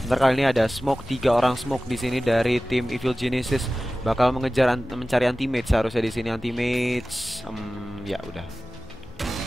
Ntar kali ini ada smoke tiga orang smoke di sini dari tim Evil Genesis bakal mengejar an- mencari anti-mage seharusnya di sini anti-mage. Hmm, ya udah.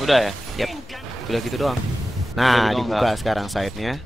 Udah ya? Yap. Udah gitu doang. Nah, gitu dibuka sekarang side-nya.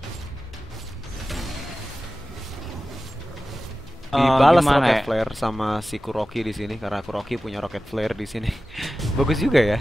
Eh, Dibalas gimana rocket ya? flare sama si Kuroki di sini karena Kuroki punya rocket flare di sini. Bagus juga ya.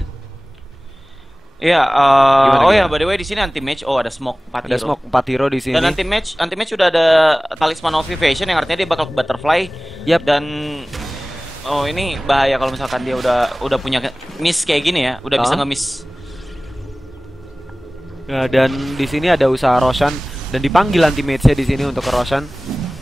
Iya, Gimana, oh ya gimana? by the way di sini anti match. Oh, ada smoke 4 Ada smoke 4 hero di sini. Dan anti match, anti match sudah ada talisman of evasion yang artinya dia bakal butterfly. Yap. Dan oh ini bahaya kalau misalkan dia udah udah punya miss kayak gini ya, udah bisa Ah. nge-miss. Nah, dan di sini ada usaha Roshan dan dipanggil anti mage di sini untuk ke Roshan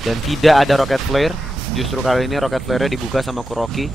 dan tidak ada rocket flare. Justru kali ini rocket flare-nya dibuka sama Kuroki.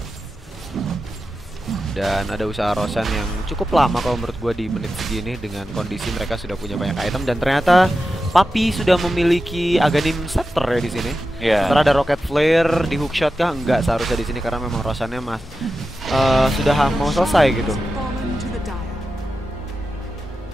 Dan ada usaha Roshan yang cukup lama kalau menurut gua di menit segini dengan kondisi mereka sudah punya banyak item dan ternyata Papi sudah memiliki Aghanim Scepter ya di sini. Iya. Sementara ada rocket flare di hookshot kah? Enggak seharusnya di sini karena memang Roshannya mas eh, sudah mau selesai gitu.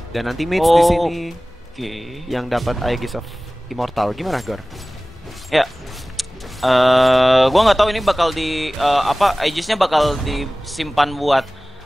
Dan anti mage di Oh. sini Oke. yang dapat Aegis of Immortal. Gimana, Gor? Ya. Eh, gua nggak tahu ini bakal di eh, apa Aegis-nya bakal disimpan buat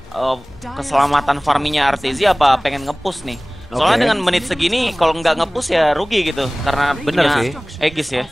eh, keselamatan farmingnya Artezi apa pengen ngepush nih. Soalnya Oke. dengan menit segini kalau nggak ngepush ya rugi gitu karena Bener sih. Aegis ya.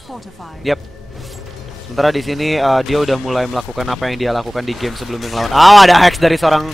Yap. Sementara di sini uh, dia udah mulai melakukan apa yang dia lakukan di game sebelumnya ngelawan. Ah, ada hex dari seorang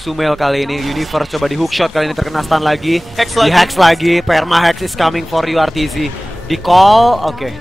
Sumel kali ini. Universe coba di hookshot kali ini terkena stun lagi. Hex di lagi. hex lagi. Perma hex is coming for you RTZ. Di call. Oke.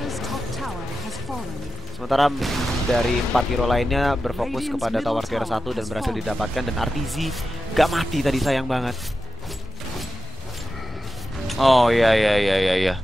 Fallen. Sementara dari empat hero lainnya berfokus kepada tower tier 1 dan berhasil didapatkan dan RTZ gak mati tadi sayang banget. Oh iya iya iya iya iya.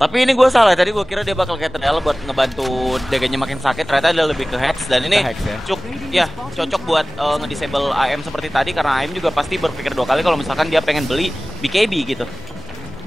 Tapi ini gue salah tadi gue kira dia bakal kayak Tendel buat ngebantu daganya makin sakit ternyata dia lebih ke hex dan ini hex ya. cuk ya cocok buat eh, ngedisable AM seperti tadi karena AM juga pasti berpikir dua kali kalau misalkan dia pengen beli BKB gitu.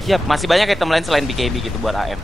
Yap. Masih banyak item lain selain BKB gitu buat AM.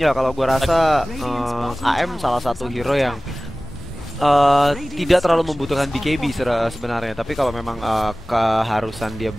Ya kalau gua rasa eh, AM salah satu hero yang eh, tidak terlalu membutuhkan BKB sebenarnya. Tapi kalau memang eh, keharusan dia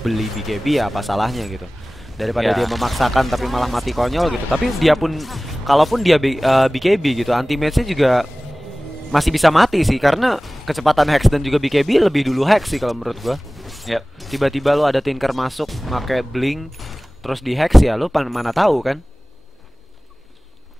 beli BKB ya apa salahnya gitu. Daripada Ya. dia memaksakan tapi malah mati konyol gitu. Tapi dia pun kalaupun dia B- eh, BKB gitu, anti nya juga masih bisa mati sih karena kecepatan hex dan juga BKB lebih dulu hex sih kalau menurut gua. Ya. Tiba-tiba lu ada tinker masuk pakai blink terus di hex ya lu pan- mana tahu kan?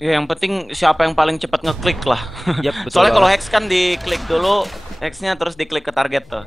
Ya yang penting siapa yang paling cepat ngeklik lah. Yap, betul Soalnya kalau hex kan diklik dulu hexnya terus diklik ke target tuh.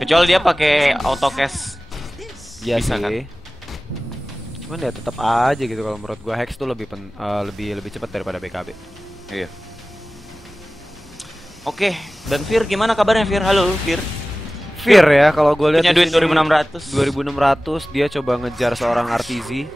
Kecuali dia pakai auto cast. Iya Bisa sih. kan? Cuman ya tetap aja gitu kalau menurut gua Hex tuh lebih pen, eh, lebih lebih cepat daripada BKB. Iya. Oke, dan Fir gimana kabarnya Fir? Halo Fir. Fear ya kalau gua lihat Punya duit sini 2600. 2600 dia coba ngejar seorang RTZ.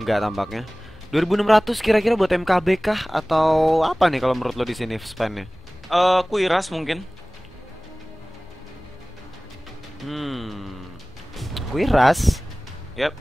Enggak tampaknya. 2600 kira-kira buat MKB kah atau apa nih kalau menurut lo di sini spendnya? Eh, Kuiras mungkin. Hmm. Kuiras. Yap.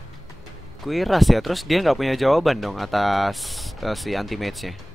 Kuiras ya. Terus dia nggak punya jawaban dong atas eh, si anti mage-nya.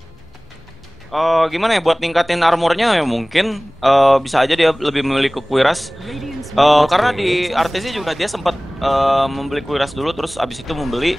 Eh, gimana ya buat ningkatin armornya ya mungkin eh, bisa aja dia lebih memilih ke Kuiras. Middle karena di RTC juga dia sempat eh, membeli Kuiras dulu terus abis itu membeli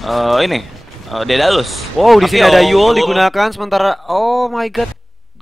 eh, ini eh, Daedalus. Wow, di sini ada oh, Yul digunakan sementara oh my god.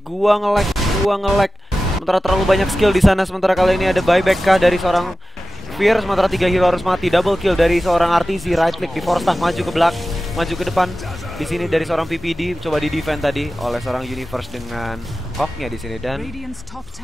Gua nge-lag, gua nge-lag. Sementara terlalu banyak skill di sana sementara kali ini ada buyback kah dari seorang Fear sementara tiga hero harus mati. Double kill dari seorang RTZ right click di force maju ke belak maju ke depan. Di sini dari seorang PPD coba di defend tadi oleh seorang Universe dengan Hawknya di sini. Dan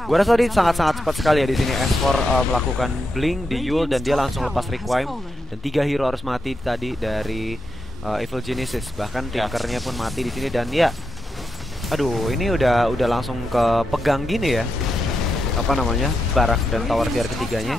Gua rasa under sangat-sangat cepat sekali ya di sini. S4 uh, melakukan blink di Yul dan dia langsung lepas requiem. dan tiga hero harus mati tadi dari uh, Evil Genesis. Bahkan Ya. Tinkernya pun mati di sini dan ya aduh ini udah udah langsung ke pegang gini ya. Apa namanya? Barak dan tower tier ketiganya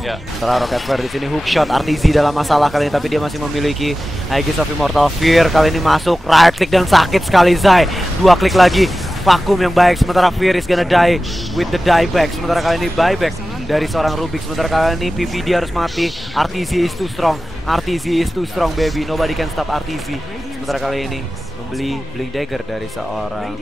Ya. setelah Rocket Flare di sini hookshot RTZ dalam masalah kali ini tapi dia masih memiliki Aegis of Immortal. Fear kali ini masuk right click dan sakit sekali Zai. Dua klik lagi vakum yang baik sementara Fear is gonna die with the dieback sementara kali ini buyback dari seorang Rubik sementara kali ini PPD harus mati RTZ is too strong RTZ is too strong baby nobody can stop RTZ sementara kali ini membeli Blink Dagger dari seorang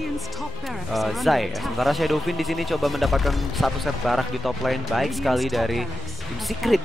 uh, Zai ya. Sementara Shadowfin di sini coba mendapatkan satu set barak di top lane baik sekali dari tim Secret.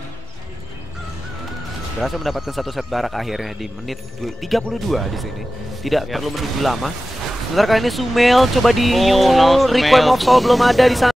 berhasil mendapatkan satu set barak akhirnya di menit du- 32 di sini. Tidak Yap. perlu menunggu lama. Sementara kali ini Sumel coba di Oh, no, Requiem of Soul belum ada di sana.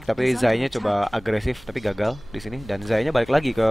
Tapi Zainya coba agresif tapi gagal di sini dan Zainya balik lagi ke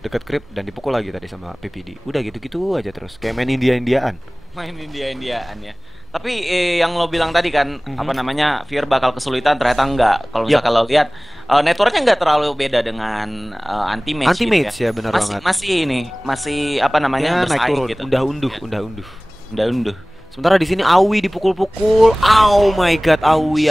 dekat krip dan dipukul lagi tadi sama PPD. Udah gitu-gitu aja terus kayak main India-Indiaan. main India Indiaan ya. Tapi eh, yang lo bilang tadi kan Mhm. apa namanya Fear bakal kesulitan ternyata enggak. Kalau Yap. kalau lihat eh, networknya enggak terlalu beda dengan anti match. Anti-match ya, benar masih, banget. Masih ini masih apa namanya Ya, naik bersaing turun, gitu. undah-unduh, Ya. undah-unduh. Undah-unduh. Sementara di sini Awi dipukul-pukul. Oh my god, Awi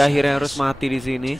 akhirnya harus mati di sini.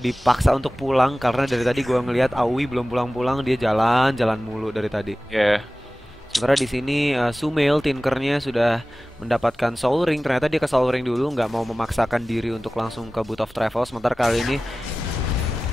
Dipaksa untuk pulang karena dari tadi gua ngelihat Awi belum pulang-pulang, dia jalan, jalan mulu dari tadi. Ya. Sementara di sini uh, Sumail Tinkernya sudah mendapatkan Soul Ring. Ternyata dia ke Soul Ring dulu, nggak mau memaksakan diri untuk langsung ke Boot of Travel. Sementara kali ini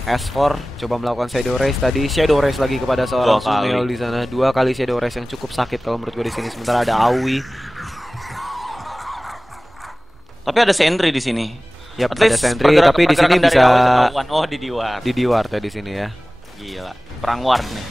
S4 coba melakukan Shadow Race tadi. Shadow Race lagi kepada seorang. Sumail di sana. Dua kali Shadow Race yang cukup sakit kalau menurut gue di sini. Sementara ada Awi. Tapi ada Sentry di sini. At ada Sentry, tapi di sini bisa. Oh di Diwar. di Diwar di sini ya. Gila. Perang Ward nih.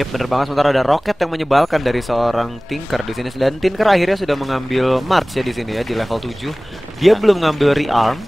Yap, bener banget. Sementara ada roket yang menyebalkan dari seorang Tinker di sini. Dan Tinker akhirnya sudah mengambil March ya di sini ya di level 7. Dia belum ngambil rearm.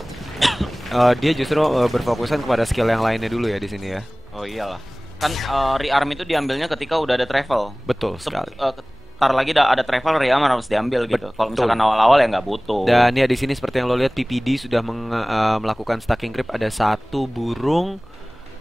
Eh, dia justru eh, berfokusan kepada skill yang lainnya dulu ya di sini ya. Oh iyalah. Kan eh, rearm itu diambilnya ketika udah ada travel. Betul sekali. eh, Ntar lagi da- ada travel rearm harus diambil gitu. Kalau misalkan awal-awal ya nggak butuh. Dan ya di sini seperti yang lo lihat PPD sudah meng- eh, melakukan stacking grip ada satu burung,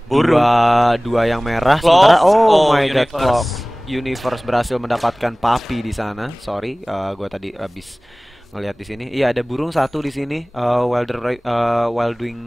Burung. dua dua yang merah. Clock. Sementara oh, Oh, my god, Universe. clock. Universe berhasil mendapatkan papi di sana. Sorry, eh, gua tadi habis ngelihat di sini. Iya ada burung satu di sini. eh, Wilder eh, Wildwing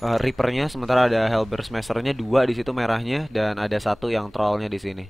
eh, Reaper-nya. Sementara ada Hellbear Smasher-nya dua di situ merahnya dan ada satu yang trollnya di sini.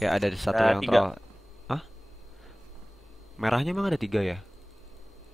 Ya ada satu Ada yang tiga. troll. Hah? Merahnya emang ada tiga ya?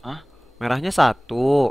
Hah? Merahnya satu.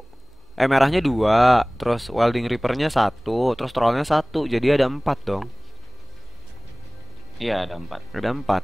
Eh merahnya dua. Terus Welding Reaper-nya satu. Terus trollnya satu. Jadi ada empat dong. Iya ada empat. Ada empat.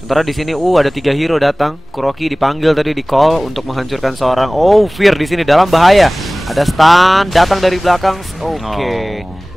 Sementara di sini, uh ada tiga hero datang. Kuroki dipanggil tadi di call untuk menghancurkan seorang. Oh, Fear di sini dalam bahaya. Ada stun datang dari belakang. Oke. Oh.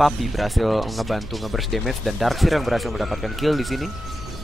Papi berhasil ngebantu ngeburst damage dan Darkseer yang berhasil mendapatkan kill di sini.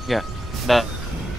Ya. Dan,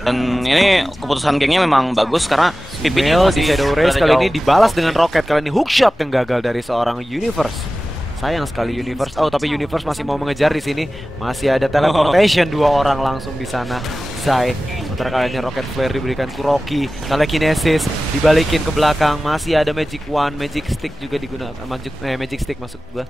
dan ini keputusan gengnya memang bagus karena pipinya di Shadow Race kali ini dibalas dengan roket kali ini hookshot yang gagal dari seorang Universe. Sayang sekali Universe. Oh, tapi Universe masih mau mengejar di sini. Masih ada teleportation dua orang langsung di sana. Zai. Sementara kali ini rocket flare diberikan Kuroki. Telekinesis dibalikin ke belakang. Masih ada Magic Wand, Magic Stick juga digunakan. Magic, eh, Magic Stick maksud gua.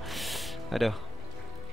Aduh.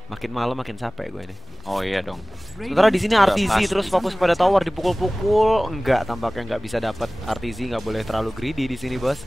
Makin malam makin capek gue ini. Oh iya dong. Sementara di sini RTZ terus fokus pada tower dipukul-pukul, enggak tampaknya nggak bisa dapat RTZ nggak boleh terlalu greedy di sini bos.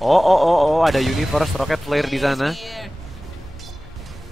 Oh oh oh oh ada Universe Rocket Flare di sana.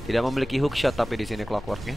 Tidak memiliki hookshot tapi di sini clockworknya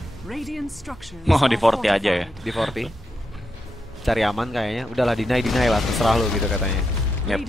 Mau are di 40 aja ya? di 40. Cari aman kayaknya. Udahlah deny deny lah terserah lo gitu katanya. Yep.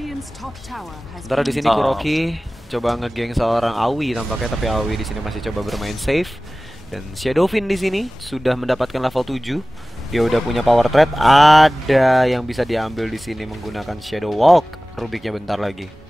Sementara di sini Oh. Kuroki coba ngegeng seorang Awi tampaknya tapi Awi di sini masih coba bermain safe. Dan Shadowfin di sini sudah mendapatkan level 7. Dia udah punya power threat. Ada yang bisa diambil di sini menggunakan Shadow Walk. Rubiknya bentar lagi.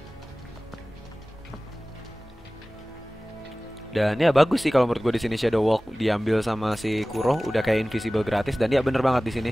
Dan ya bagus sih kalau menurut gue di sini Shadow Walk diambil sama si Kuro udah kayak invisible gratis dan ya bener banget di sini.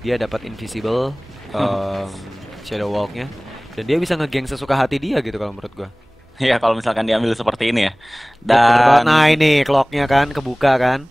Dia dapat invisible em, Shadow Walknya dan dia bisa ngegeng sesuka hati dia gitu kalau menurut gua. Ya kalau misalkan diambil seperti ini ya. Dan nah ini clocknya kan kebuka kan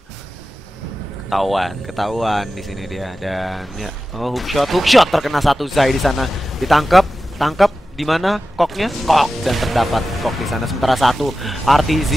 ketahuan. ketahuan di sini dia dan ya oh hookshot hookshot terkena satu Zai di sana ditangkap tangkap di mana koknya kok dan terdapat kok di sana sementara satu RTZ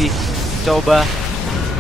coba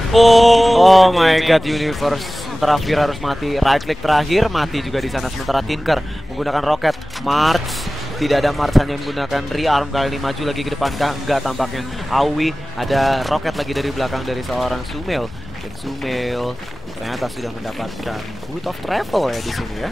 Oh, oh my god universe sementara harus mati. Right click terakhir mati juga di sana sementara Tinker menggunakan roket March. Tidak ada March hanya menggunakan rearm kali ini maju lagi ke depan kah? Enggak tampaknya. Awi ada roket lagi dari belakang dari seorang Sumel. Dan Sumel ternyata sudah mendapatkan boot of travel ya di sini ya.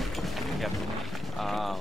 Yap. Uh,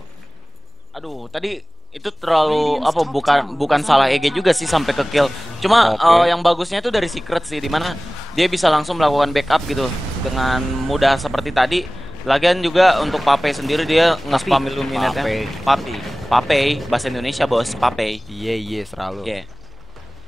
aduh, tadi itu terlalu apa bukan bukan salah EG juga sih sampai ke kill. Cuma Oke. uh, yang bagusnya itu dari secret sih di mana dia bisa langsung melakukan backup gitu dengan mudah seperti tadi. Lagian juga untuk Pape sendiri dia nge-spam illuminate Pape. Pape. Pape bahasa Indonesia bos, Pape. Iya iya selalu. Iya.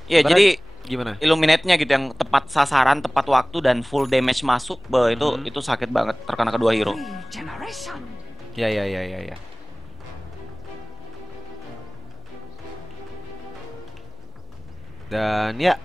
Iya, Sebenarnya jadi gimana? illuminate-nya gitu yang tepat sasaran, tepat waktu dan full damage masuk, bah, itu Mhm. itu sakit banget terkena kedua hero. Regeneration. Ya ya ya ya ya. Dan ya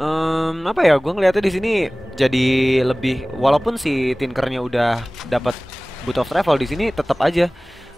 em, apa ya? Gue ngeliatnya di sini jadi lebih walaupun si Tinkernya udah dapat boot of travel di sini tetap aja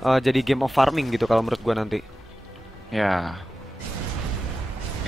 eh, jadi game of farming gitu kalau menurut gue nanti. Ya.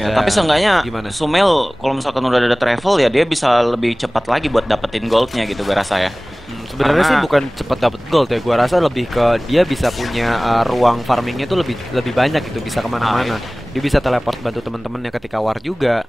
Ya, tapi seenggaknya gimana? Sumel kalau misalkan udah ada travel ya dia bisa lebih cepat lagi buat dapetin goldnya gitu gue rasa ya. Hmm, Sebenarnya sih bukan cepat dapat gold ya. Gua rasa lebih ke dia bisa punya uh, ruang farmingnya tuh lebih lebih banyak gitu, bisa ke mana-mana. Dia bisa teleport bantu teman-temannya ketika war juga.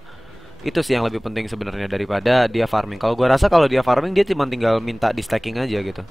Itu sih yang lebih penting sebenarnya daripada dia farming. Kalau gua rasa kalau dia farming dia cuma tinggal minta di stacking aja gitu.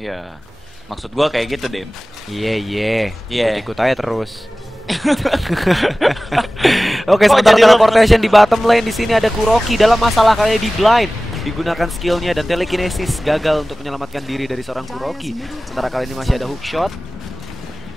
Iya. Maksud gua kayak gitu, Dem. Iya iya. Iya. Ikut aja terus. Oke, sementara teleportation di bottom lane di sini ada Kuroki dalam masalah kali di blind. Digunakan skillnya dan telekinesis gagal untuk menyelamatkan diri dari seorang Kuroki. Sementara kali ini masih ada hook shot.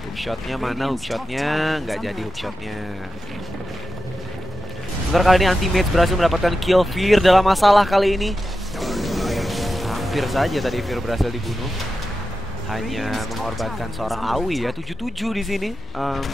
Hook shotnya mana hook shotnya? Nggak jadi hook shotnya. Sementara kali ini anti mage berhasil mendapatkan kill Fear dalam masalah kali ini. Hampir saja tadi Fear berhasil dibunuh. Hanya mengorbankan seorang Awi ya 77 di sini. Em,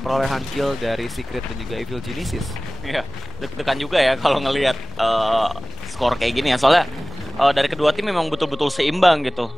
perolehan kill dari Secret dan juga Evil Genesis. Iya, deg-degan juga ya kalau ngelihat eh, skor kayak gini ya. Soalnya eh, dari kedua tim memang betul-betul seimbang gitu.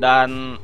Dan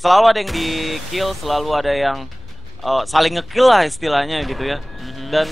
selalu ada yang di kill, selalu ada yang eh, saling ngekill lah istilahnya gitu ya. Dan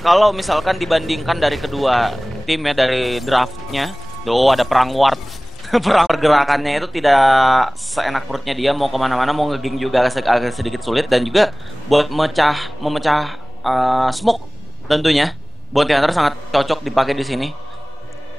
kalau misalkan dibandingkan dari kedua tim ya dari draftnya, do ada perang ward. pergerakannya itu tidak seenak perutnya dia mau ke mana-mana mau ngeging juga agak, agak sedikit sulit dan juga buat mecah memecah uh, smoke tentunya bounty hunter sangat cocok dipakai di sini.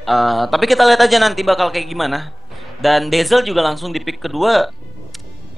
Uh, tapi kita lihat aja nanti bakal kayak gimana. Dan Diesel juga langsung di pick kedua.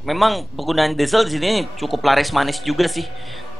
Memang penggunaan Diesel di sini cukup laris manis juga sih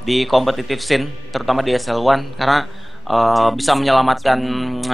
di competitive scene terutama di SL1 karena uh, bisa menyelamatkan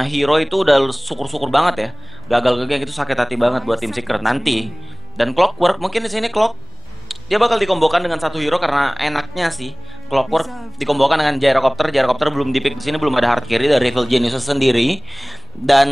hero itu udah syukur-syukur banget ya. Gagal gagal itu sakit hati banget buat tim Secret nanti. Dan Clockwork mungkin di sini Clock dia bakal dikombokan dengan satu hero karena enaknya sih. Clockwork dikombokan dengan Gyrocopter. Gyrocopter belum di pick di sini belum ada hard carry dari Evil Genius sendiri. Dan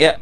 ya.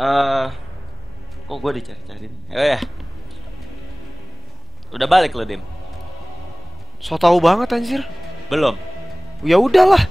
Eh kok gue dicari-cari oh ya udah balik lo dim So tahu banget anjir. belum Ya udahlah.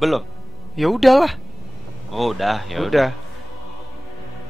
belum Ya udahlah. oh udah ya udah udah.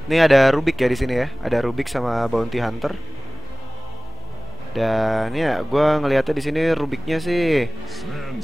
Ini ada Rubik ya di sini ya. Ada Rubik sama Bounty Hunter. Dan ya, gua ngelihatnya di sini Rubiknya sih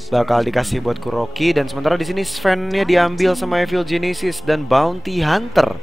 bakal dikasih buat Kuroki dan sementara di sini Sven-nya diambil sama Evil Genesis dan Bounty Hunter.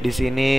Di sini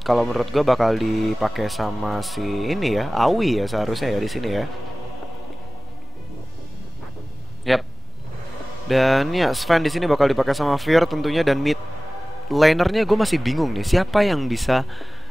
kalau menurut gua bakal dipakai sama si ini ya, Awi ya seharusnya ya di sini ya. Yap. Dan ya Sven di sini bakal dipakai sama Fear tentunya dan mid lanernya gue masih bingung nih siapa yang bisa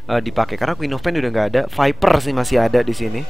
eh, dipakai karena Queen of Pain udah nggak ada, Viper sih masih ada di sini.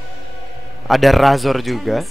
Ada Razor juga.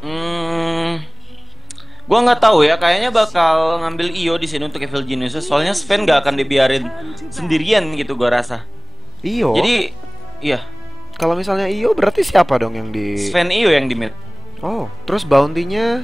Hmm, gua nggak tahu ya. Kayaknya bakal ngambil Io di sini untuk Evil Genius. Soalnya Sven nggak akan dibiarin sendirian gitu gua rasa. Iyo. Jadi, iya, kalau misalnya Iyo berarti siapa dong yang di Sven Io yang di mid. Oh, terus bounty-nya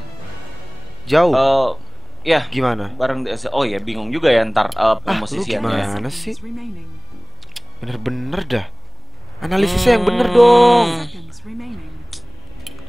jauh. Eh, ya, gimana? bareng oh ya bingung juga ya ntar eh, Ah, lu pemosisiannya. gimana sih? Bener-bener dah. Analisisnya yang bener Hmm. dong.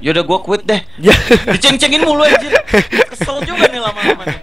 Yaudah gua quit deh. Ya. Diceng-cengin mulu anjir. Kesel juga nih lama-lama nih.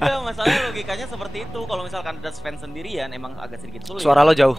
Nah, masalahnya logikanya seperti itu. Kalau misalkan ada Sven sendirian emang agak sedikit sulit. Suara lo jauh.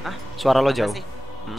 Hah? Suara lo jauh. sih?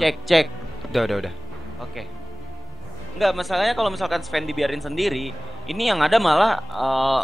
Cek, cek. Udah, udah, udah. Oke. Enggak, masalahnya kalau misalkan Sven dibiarin sendiri, ini yang ada malah eh,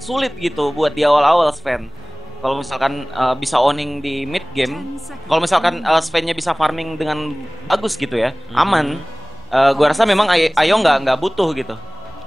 sulit gitu buat di awal-awal Sven. Kalau misalkan eh, bisa owning di mid game, kalau misalkan eh, Svennya bisa farming dengan bagus gitu ya, aman. Eh, gua rasa memang Ay- Ayo nggak nggak butuh gitu.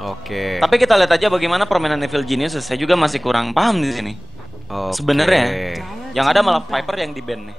Oke. Tapi kita lihat aja bagaimana permainan Evil Genius. Saya juga masih kurang paham di sini. Oke. sebenarnya, Yang ada malah Viper yang di ban nih.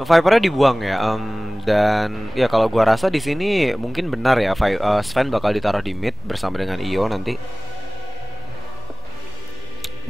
Vipernya dibuang ya, em, dan ya kalau gua rasa di sini mungkin benar ya, Vi- eh, Sven bakal ditaruh di mid bersama dengan Io nanti.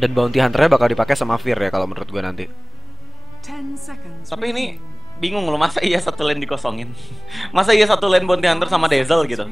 Dan bounty hunternya bakal dipakai sama Fear ya kalau menurut gua nanti. Tapi ini bingung loh masa iya satu lane dikosongin. masa iya satu lane bounty hunter sama Dazzle gitu.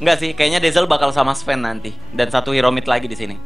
Enggak sih, kayaknya Dazzle bakal sama Sven nanti dan satu hero mid lagi di sini.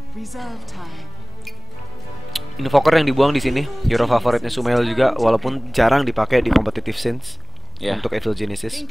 Invoker yang dibuang di sini, hero favoritnya Sumail juga, walaupun jarang dipakai di competitive scenes Ya. untuk Evil Genesis.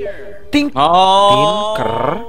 Tink, Oh. Tinker.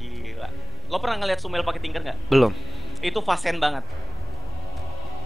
Gila. Lo pernah ngeliat Sumail pakai Tinker nggak? belum. Itu fasen banget.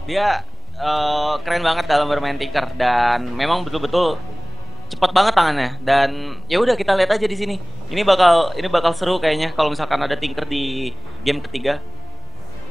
Dia eh, keren banget dalam bermain Tinker dan memang betul-betul cepat banget tangannya dan ya udah kita lihat aja di sini. Ini bakal ini bakal seru kayaknya kalau misalkan ada Tinker di game ketiga.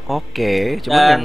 Oke, cuman Dan yang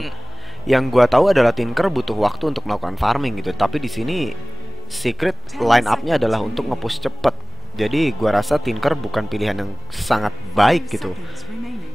yang gua tahu adalah Tinker butuh waktu untuk melakukan farming gitu. Tapi di sini secret line up-nya adalah untuk nge-push cepet. Jadi gua rasa Tinker bukan pilihan yang sangat baik gitu.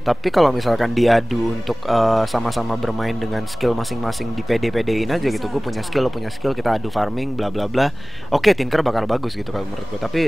Tapi kalau misalkan diadu untuk eh, sama-sama bermain dengan skill masing-masing di PD-PD-in aja gitu. Gue punya skill, lo punya skill, kita adu farming, bla bla bla. Oke, Tinker bakal bagus gitu kalau menurut gue. Tapi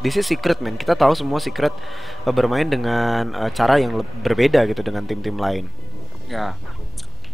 this is secret man. Kita tahu semua secret eh, bermain dengan eh, cara yang berbeda gitu dengan tim-tim lain. Ya.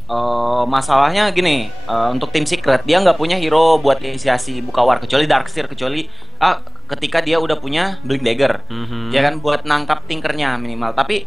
Eh, masalahnya gini, eh, untuk tim secret dia nggak punya hero buat inisiasi buka war kecuali Darkseer kecuali ah ketika dia udah punya Blink Dagger. Mhm. Ya kan buat nangkap tinkernya minimal. Tapi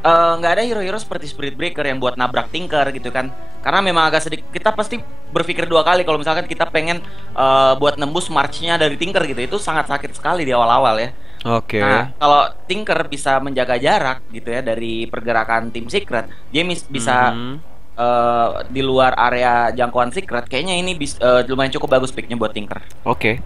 eh, nggak ada hero-hero seperti Spirit Breaker yang buat nabrak tinker gitu kan. Karena memang agak sedikit kita pasti berpikir dua kali kalau misalkan kita pengen eh, buat nembus marchnya dari tinker gitu. Itu sangat sakit sekali di awal-awal ya. Oke. Nah, kalau Tinker bisa menjaga jarak gitu ya dari pergerakan tim Secret, dia mis- bisa Mhm. eh, di luar area jangkauan Secret. Kayaknya ini bis- eh, lumayan cukup bagus picknya buat Tinker. Oke.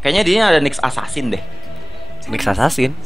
Kayaknya dia ada Nyx Assassin deh. Nyx Assassin?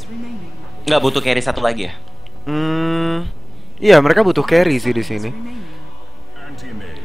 Nggak butuh carry satu lagi ya? Hmm. Iya, mereka butuh carry sih di sini.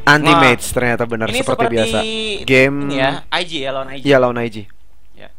Anti Nah, mates ternyata benar ini seperti, biasa. Game ya, IG ya lawan IG. Iya lawan IG. Ya.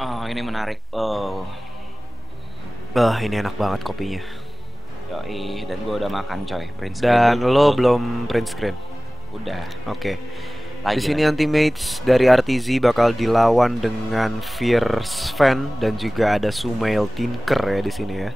Oh, ini menarik. Oh, Wah, ini enak banget kopinya. yoi, dan gue udah makan coy. Prince Dan lo belum print screen. udah. Oke. Lagi Di sini lah. anti-mates dari RTZ bakal dilawan dengan Fierce Sven dan juga ada Sumail Tinker ya di sini ya.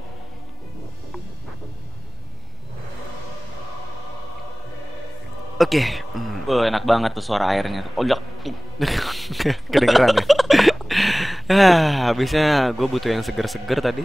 Oke, hmm, Wah, enak banget tuh suara airnya. Ojek. kedengeran ya. ah, habisnya gue butuh yang seger-seger tadi.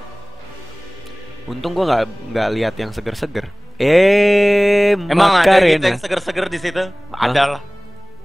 Untung gue nggak nggak lihat yang seger-seger. Eh, Emang ada gitu yang seger-seger di situ? Ada lah.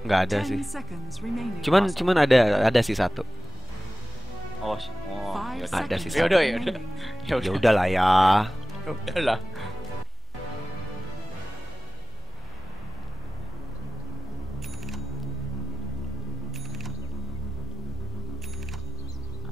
Nggak ada sih. Cuman cuman ada ada sih satu. Oh, oh Five yaudah. ada sih seconds Yaudah, yaudah. remaining. Ya Ya udahlah ya. Ya udahlah.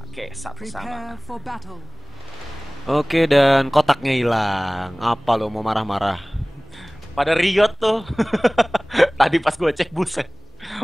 Oke, satu sama. Oke dan kotaknya hilang. Apa lo mau marah-marah? Pada riot tuh. Tadi pas gue cek buset.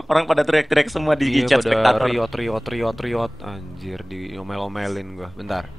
Orang pada teriak-teriak semua di Iya chat spektator. riot riot riot riot anjir di omel-omelin gua. Bentar.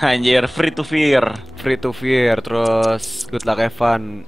Anjir, free to fear. Free to fear terus good luck Evan.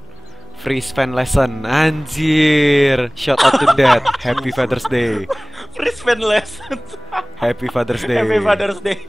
Free fan lesson. Anjir. Shout out to that. Happy Father's Day. Free spend lesson. Happy Father's Day. Happy Father's Day.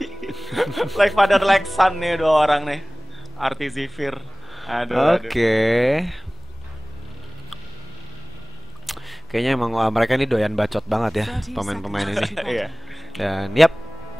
like father like son nih dua orang nih. Arti Zifir. Aduh. Oke. Kayaknya emang mereka ini doyan bacot banget ya 30 pemain-pemain ini. Iya. Dan yap,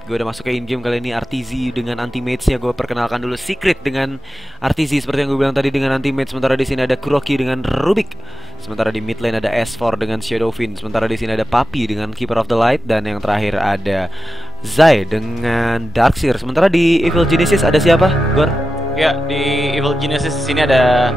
gue udah masuk ke in game kali ini RTZ dengan anti-mates ya gue perkenalkan dulu Secret dengan RTZ seperti yang gue bilang tadi dengan anti-mates sementara di sini ada Kuroki dengan Rubik sementara di mid lane ada S4 dengan Shadowfin sementara di sini ada Papi dengan Keeper of the Light dan yang terakhir ada Zai dengan Darkseer sementara di Evil Genesis ada siapa? Gor? Ya, di Evil Genesis di sini ada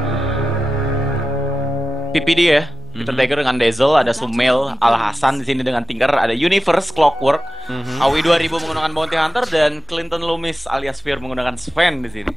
PPD ya. Peter Mhm. Dagger dengan Dazzle, ada Sumail, Al Hasan di sini dengan Tinker, ada Universe Clockwork, Mhm. Awi 2000 menggunakan Bounty Hunter dan Clinton Loomis alias Fear menggunakan Sven di sini.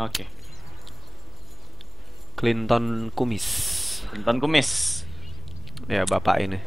Oke. Clinton Kumis. Clinton Kumis. Ya bapak ini.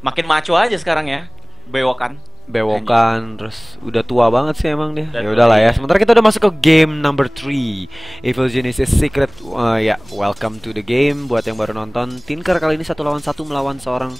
Makin maco aja sekarang ya. Bewokan. Bewokan terus udah tua banget sih emang dia. Ya udahlah ya. tua. Sementara kita udah masuk ke game number 3 Evil Genesis Secret. Uh, ya, welcome to the game buat yang baru nonton. Tinker kali ini satu lawan satu melawan seorang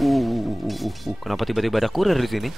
uh, uh, uh, uh, uh. kenapa tiba-tiba ada kurir di sini?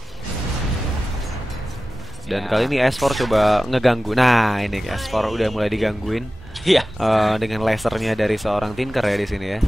Dan Ya. kali ini S4 coba ngeganggu. Nah, ini S4 udah mulai digangguin Iya, uh, dengan lasernya dari seorang Tinker ya di sini ya.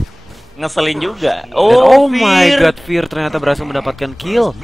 Ngeselin juga. Dan, oh my god, Fear ternyata berhasil mendapatkan kill.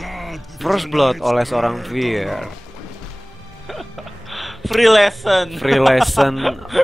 First blood oleh seorang Fear. Free lesson. Free lesson,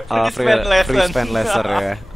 uh, Free spend lesson. free spend lesser ya.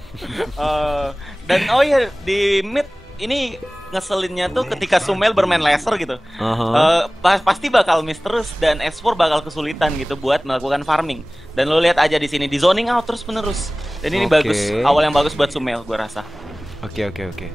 Eh, dan oh ya di mid ini ngeselinnya tuh ketika Sumel bermain laser gitu. Eh, pas- pasti bakal miss terus dan S4 bakal kesulitan gitu buat melakukan farming. Dan lo lihat aja di sini di zoning out terus menerus. Dan ini Oke. bagus awal yang bagus buat Sumel gua rasa. Oke oke oke.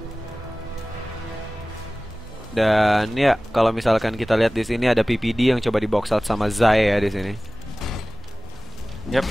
Dan ya kalau misalkan kita lihat di sini ada PPD yang coba di box out sama Zai ya di sini. Yep.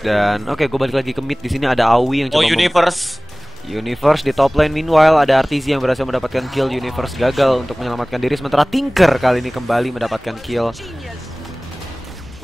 Dan oke, gue balik lagi ke mid di sini ada Awi yang Oh coba mem- Universe. Universe di top lane meanwhile ada Artizi yang berhasil mendapatkan kill Universe gagal untuk menyelamatkan diri sementara Tinker kali ini kembali mendapatkan kill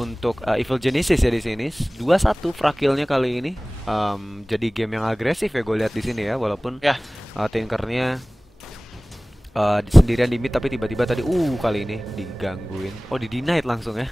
untuk uh, Evil Genesis ya di sini 2-1 frakilnya kali ini Em, jadi game yang agresif ya gue lihat di sini ya walaupun Ya. uh, Tinkernya uh, di- sendirian di mid tapi tiba-tiba tadi uh kali ini digangguin oh di denied langsung ya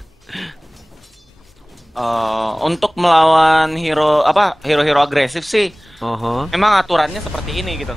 Eh, untuk melawan hero apa hero-hero agresif sih Oho. Emang aturannya seperti ini gitu.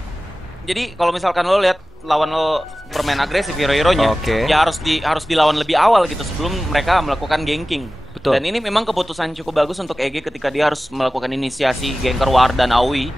Jadi kalau misalkan lo lihat lawan lo bermain agresif hero-heronya, Oke. ya harus di harus dilawan lebih awal gitu sebelum mereka melakukan ganking. Betul. Dan ini memang keputusan cukup bagus untuk EG ketika dia harus melakukan inisiasi ganker War dan Aoi.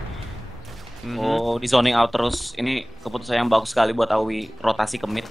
Mhm. Oh, di zoning out terus. Ini keputusan yang bagus sekali buat Aoi rotasi ke mid.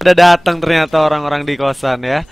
Udah datang ternyata orang-orang di kosan ya.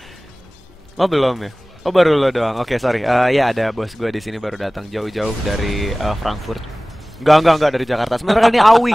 Oh belum ya? Oh baru lo doang. Oke sorry. Eh, ya ada bos gue di sini baru datang jauh-jauh dari eh, Frankfurt. Enggak enggak enggak dari Jakarta. Sebenarnya kali ini Awi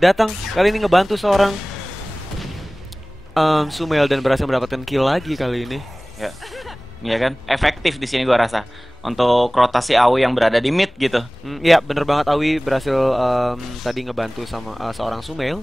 datang kali ini ngebantu seorang em, Sumail dan berhasil mendapatkan kill lagi kali ini. Ya. Iya kan? Efektif di sini gua rasa untuk rotasi Aoi yang berada di mid gitu. Hmm, Iya bener banget Awi berhasil em, tadi ngebantu sama eh, seorang Sumail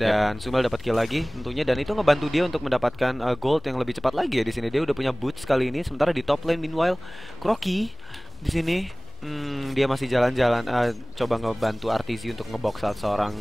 dan Sumail dapat kill lagi tentunya dan itu ngebantu dia untuk mendapatkan eh, gold yang lebih cepat lagi ya di sini dia udah punya boots kali ini sementara di top lane meanwhile Kroki di sini hmm, dia masih jalan-jalan eh, coba ngebantu Artizi untuk ngebox out seorang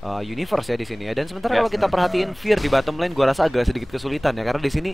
eh, universe ya di sini ya dan sementara Ya. kalau kita perhatiin Fear di bottom lane gua rasa agak sedikit kesulitan ya karena di sini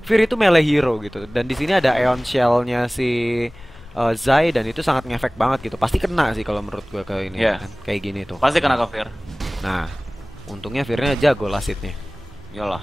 Fear itu melee hero gitu dan di sini ada Aeon Shell-nya si uh, Zai dan itu sangat ngefek banget gitu. Pasti kena sih kalau menurut gua ke ini Iya. kan. Kayak gini tuh. Pasti kena cover. Nah, untungnya Fear-nya jago lasitnya. Iyalah.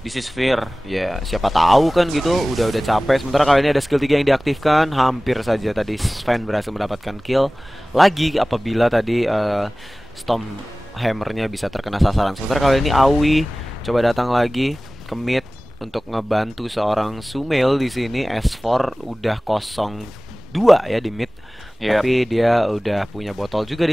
This is fear. Ya, siapa tahu kan gitu udah udah capek. Sementara kali ini ada skill 3 yang diaktifkan, hampir saja tadi Sven berhasil mendapatkan kill. Lagi apabila tadi uh, Storm Hammernya bisa terkena sasaran. Sementara kali ini Awi coba datang lagi ke mid untuk ngebantu seorang Sumail di sini S4 udah kosong dua ya di mid. Yep. Tapi dia udah punya botol juga di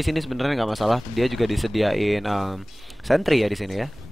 sini sebenarnya nggak masalah. Dia juga disediain um, sentry ya di sini ya.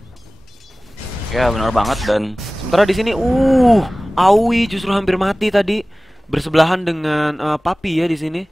Ya benar banget dan Sementara di sini, uh, Awi justru hampir mati tadi bersebelahan dengan uh, Papi ya di sini.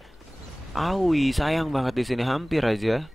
Awi sayang banget di sini hampir aja.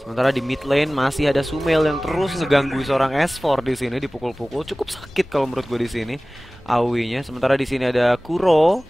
Sementara di mid lane masih ada Sumail yang terus ngeganggu seorang S4 di sini dipukul-pukul cukup sakit kalau menurut gue di sini. Awinya. Sementara di sini ada Kuro.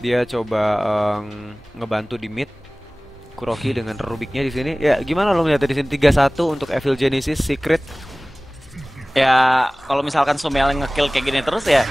Dia coba em, ngebantu di mid. Kuroki dengan Rubiknya di sini. Ya, gimana lo melihat di sini 3-1 untuk Evil Genesis Secret? ya kalau misalkan Sumel ngekill kayak gini terus ya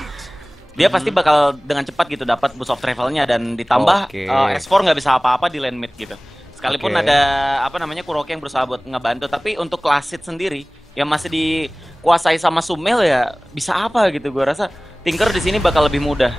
dia pasti bakal dengan cepat gitu dapat boost of travelnya dan ditambah Oke. eh, S4 nggak bisa apa-apa di lane mid gitu. Sekalipun Oke. ada apa namanya Kuroki yang berusaha buat ngebantu tapi untuk Klasit sendiri yang masih dikuasai sama Sumel ya bisa apa gitu gua rasa Tinker di sini bakal lebih mudah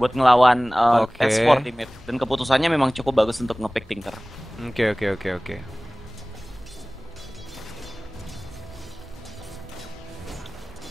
buat ngelawan uh, okay. S4 di mid dan keputusannya memang cukup bagus untuk ngepick Tinker. Oke okay, oke okay, oke okay, oke. Okay.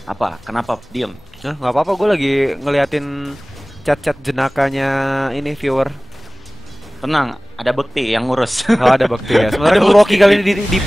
Apa? Kenapa diam? Nggak apa-apa, gue lagi ngeliatin cat cat jenakanya ini viewer. Tenang, ada bukti yang ngurus. Oh, ada bukti ya. Sebenarnya Rocky kali ini di, di,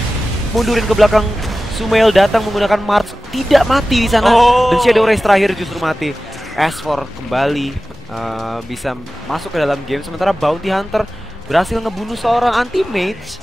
mundurin ke belakang Sumail datang menggunakan Mars tidak mati di sana oh. dan Shadow Race terakhir justru mati. S4 kembali eh, bisa masuk ke dalam game. Sementara Bounty Hunter berhasil ngebunuh seorang anti-mage.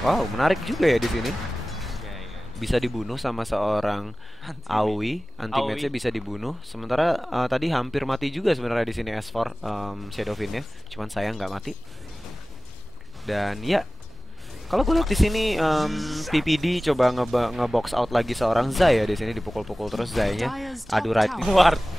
Wow, menarik juga ya di sini. Bisa dibunuh sama seorang Aoi, anti-mage-nya Aoi. bisa dibunuh. Sementara eh, tadi hampir mati juga sebenarnya di sini S4 em, Shadowfin-nya. Cuman sayang nggak mati. Dan ya, kalau gue lihat di sini em, PPD coba ngeba- ngebox out lagi seorang Zai ya di sini dipukul-pukul terus Zai-nya. Dyer's Adu top right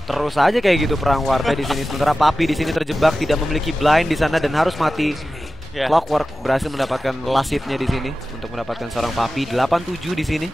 terus aja kayak gitu perang warta di sini. Sementara Papi di sini terjebak tidak memiliki blind di sana dan harus mati. Ya. Clockwork berhasil mendapatkan last hit-nya di sini untuk mendapatkan seorang Papi 87 di sini.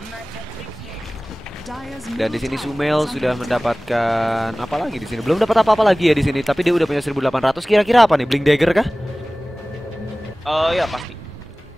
Dan di sini Sumel sudah mendapatkan apa lagi di sini? Belum dapat apa-apa lagi ya di sini, tapi dia udah punya 1800. Kira-kira apa nih? Blink Dagger kah? Oh ya pasti.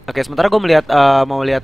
Oke, sementara gue melihat eh, mau lihat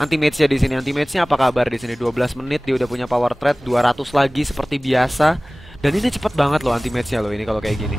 anti nya di sini. Anti nya apa kabar di sini? 12 menit dia udah punya power threat 200 lagi seperti biasa. Dan ini cepet banget loh anti nya loh ini kalau kayak gini.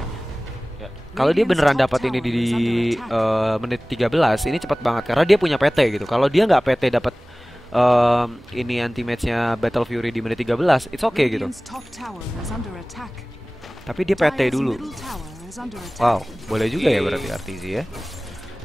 Ya. Kalau dia beneran dapat ini di, di, attack. eh, menit 13, ini cepet banget karena dia punya PT gitu. Kalau dia nggak PT dapat em, ini anti nya Battle Fury di menit 13, it's okay gitu. Tapi dia PT dulu. Wow, boleh juga ya berarti RTZ ya.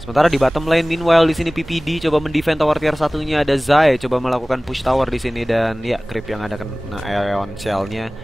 Sementara di bottom lane meanwhile di sini PPD coba mendefend tower tier satunya ada Zai coba melakukan push tower di sini dan ya creep yang ada kena Aeon Shell-nya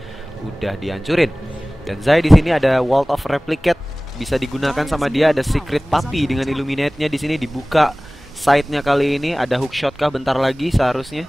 udah dihancurin. Dan Zai di sini ada Vault of Replicate bisa digunakan sama dia ada Secret Puppy dengan Illuminate-nya di sini dibuka side-nya kali ini ada hook shot kah bentar lagi seharusnya.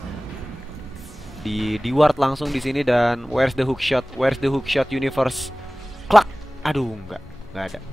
Di di ward langsung di sini dan where's the hook shot? Where's the hook shot universe? Klak. Aduh, enggak. Enggak ada.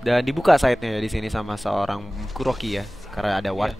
Dan dibuka side-nya ya di sini sama seorang Kuroki ya, karena ada ward.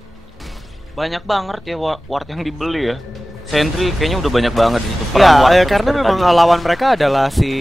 Banyak banget ya wa- ward yang dibeli ya. Sentry kayaknya udah banyak banget di situ. Ya, ward terus karena memang tadi. lawan mereka adalah si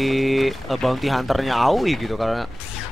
eh, bounty hunternya Aoi gitu karena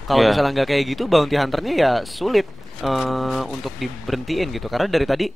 kalau Iya. misalnya nggak kayak gitu bounty hunternya ya sulit eh, untuk diberhentiin gitu karena dari tadi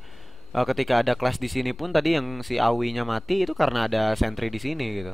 eh, ketika ada clash di sini pun tadi yang si Aoi-nya mati itu karena ada sentry di sini gitu.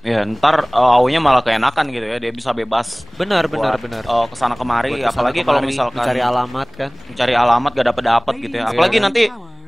Ya, ntar uh, aunya malah keenakan gitu ya. Dia bisa bebas Benar, benar, buat, benar. uh, ke sana kemari, Buat ke sana apalagi kalau misalkan mencari alamat kan. mencari alamat gak dapet dapet gitu ya. Apalagi Iya. nanti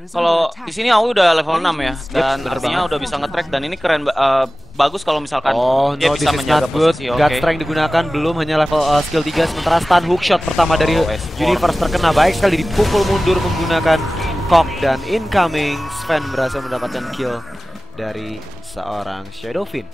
kalau di sini Aoi udah level 6 ya dan bener artinya banget. udah bisa nge-track dan ini keren uh, bagus kalau misalkan Oh, dia no, bisa menjaga good. posisi. God Oke. strength digunakan belum hanya level uh, skill 3 sementara stun hook shot pertama dari Oh, S4. Universe terkena baik sekali dipukul mundur menggunakan cock dan incoming Sven berhasil mendapatkan kill dari seorang Shadowfin.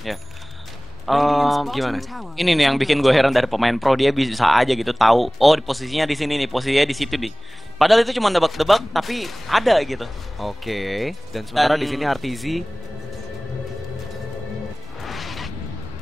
Ya. Um, gimana? ini nih yang bikin gue heran dari pemain pro dia bisa aja gitu tahu oh di posisinya di sini nih posisinya di situ nih padahal itu cuma debak-debak tapi ada gitu Oke, dan sementara Dan- di sini RTZ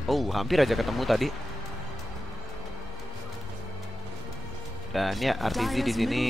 Oh, hampir aja ketemu tadi. Dan ya RTZ di sini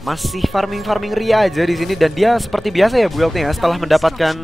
masih farming farming ria aja di sini dan dia seperti biasa ya buildnya ya setelah mendapatkan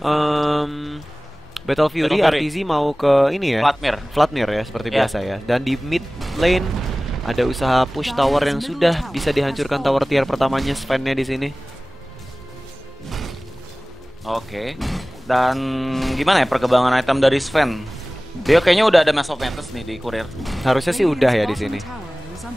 em, Battle Fury. RTZ mau ke ini ya? Vladimir. Vladimir ya seperti Ya. biasa ya. Dan di mid lane ada usaha push tower yang sudah bisa dihancurkan tower tier pertamanya Sven-nya di sini. Oke. Dan gimana ya perkembangan item dari Sven dia kayaknya udah ada Mass of Madness nih di kurir. Harusnya sih udah ya di sini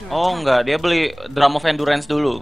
oh enggak dia beli Drum of Endurance dulu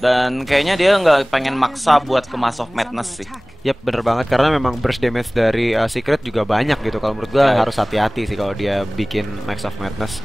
dan kayaknya dia nggak pengen maksa buat ke Mass of Madness sih Yap bener banget karena memang burst damage dari uh, Secret juga banyak gitu kalau menurut gua Ya. harus hati-hati sih kalau dia bikin Max of Madness.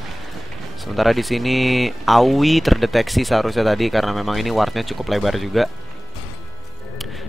Sementara di sini Aoi terdeteksi seharusnya tadi karena memang ini wardnya cukup lebar juga.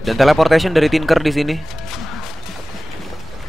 Dan teleportation dari Tinker di sini.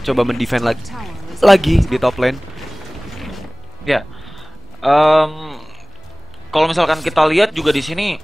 Coba mendefend lagi lagi di top lane. Ya. Em, kalau misalkan kita lihat juga di sini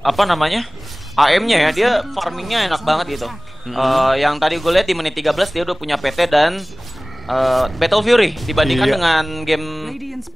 apa namanya? AM-nya ya, dia farmingnya enak banget gitu. Eh, yang tadi gue lihat di menit 13 dia udah punya PT dan eh, Battle Fury dibandingkan Iya. dengan game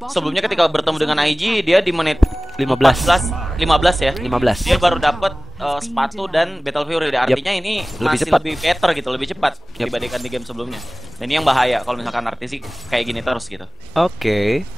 sebelumnya ketika bertemu dengan IG dia di menit 15. 14 15 ya. 15. Dia baru dapat eh, sepatu dan Battle Fury. Artinya ini Lebih masih cepat. lebih better gitu, lebih cepat Yep. dibandingkan di game sebelumnya. Dan ini yang bahaya kalau misalkan artis kayak gini terus gitu. Oke.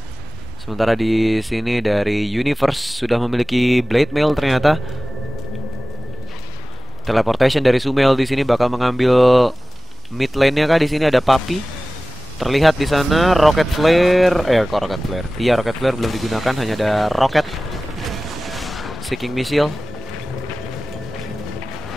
Sementara di sini dari Universe sudah memiliki Blade Mail ternyata. Teleportation dari Sumel di sini bakal mengambil mid lane-nya kah di sini ada Papi. Terlihat di sana rocket flare, eh kok rocket flare? Iya rocket flare belum digunakan, hanya ada rocket seeking missile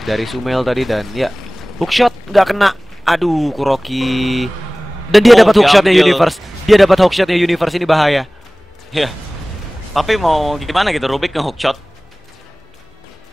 dari Sumel tadi dan ya hookshot nggak kena. Aduh Kuroki dan dia Oh, dapat hookshotnya universe. Dia dapat hookshotnya universe ini bahaya. Ya. Tapi mau gimana gitu Rubik nge hookshot.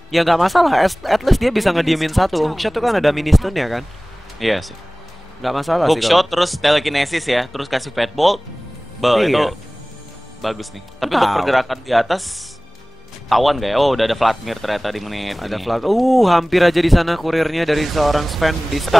Ya nggak masalah, as- at least dia bisa ngediemin satu. Hookshot itu kan ada mini stun ya kan? Iya sih. Nggak masalah sih. Hookshot terus telekinesis ya, terus kasih fat bolt. Bah, Iya. itu bagus nih. Tapi Tahu. untuk pergerakan di atas tawan gak ya? Oh, udah ada Vladimir ternyata di menit ada flag. Uh, hampir aja di sana kurirnya dari seorang Sven di stun.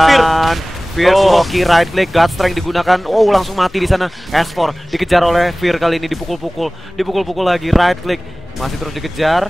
Fear Oh. Kuroki right leg God Strength digunakan. Oh, langsung mati di sana. S4 dikejar oleh Fear kali ini dipukul-pukul, dipukul-pukul lagi right leg. Masih terus dikejar.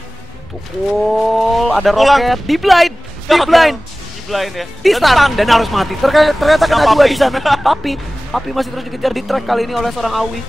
Pukul, ada roket, di blind, di blind. Di blind ya. di stun dan harus mati. Ternyata, ternyata kena dua di sana. Papi, Papi masih terus dikejar di track kali ini oleh seorang Awi.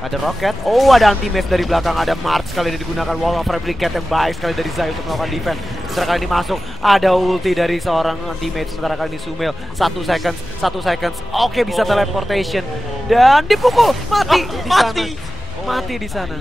Ada roket. Oh, ada anti match dari belakang. Ada March kali ini digunakan wall of replicate yang baik sekali dari Zai untuk melakukan defense. Sementara kali ini masuk. Ada ulti dari seorang anti match. Sementara kali ini Sumel. Satu seconds, satu seconds. Oke, bisa teleportation. Dan dipukul. Mati Oh, di mati. sana. Mati di sana.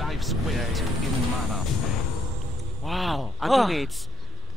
Wow, anti match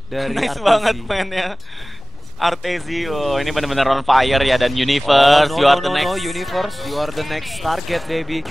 dari nice banget mainnya. Artezi, oh ini benar-benar on fire ya dan Universe, Oh, no, you are no, the next. no, Universe, you are the next target, baby.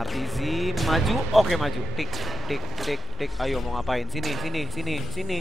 RTZ maju, oke maju. Tik, tik, tik, tik. Ayo mau ngapain? Sini, sini, sini, sini.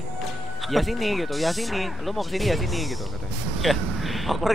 Ya sini gitu, ya sini. Lu mau ke sini ya sini gitu katanya. Ya.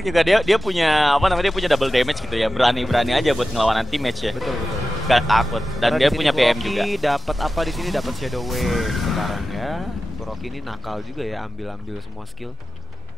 Juga dia dia punya apa namanya dia punya double damage gitu ya berani-berani aja buat ngelawan anti match ya Betul, betul. gak takut dan Karena dia punya PM Kuroki juga dapat apa di sini? Dapat Shadow Wave sekarang ya. Kuroki ini nakal juga ya, ambil-ambil semua skill.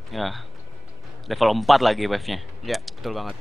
ya level 4 lagi wave nya Ya, betul banget.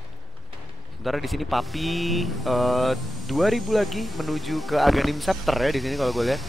Sementara di sini Papi eh 2000 lagi menuju ke Aghanim Scepter ya di sini kalau gue lihat.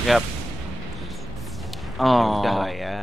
yap oh Udah lah ya.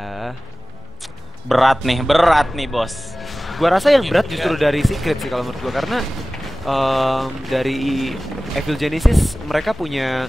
berat nih berat nih bos Gua rasa yang berat justru dari Secret sih kalau menurut gua karena em, dari Evil Genesis mereka punya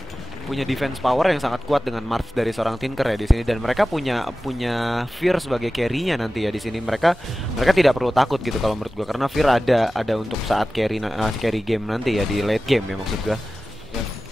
punya defense power yang sangat kuat dengan March dari seorang Tinker ya di sini. Dan mereka punya punya Fear sebagai carry-nya nanti ya di sini. Mereka mereka tidak perlu takut gitu kalau menurut gua. Karena Fear ada ada untuk saat carry eh, carry game nanti ya di late game ya maksud gua.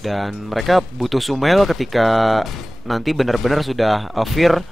Dan mereka butuh Sumail ketika nanti benar-benar sudah uh, Fear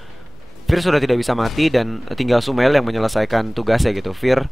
Fear sudah tidak bisa mati dan tinggal Sumail yang menyelesaikan tugasnya gitu. Fear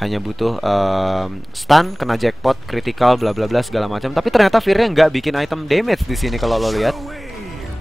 hanya butuh um, stun, kena jackpot, critical, bla bla bla segala macam. Tapi ternyata Fear-nya nggak bikin item damage di sini kalau lo lihat.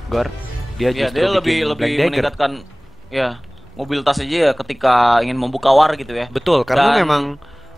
Gor, dia ya justru dia lebih bikin lebih Black Dagger. meningkatkan ya mobilitas aja ya ketika ingin membuka war gitu ya Betul, karena Dan- memang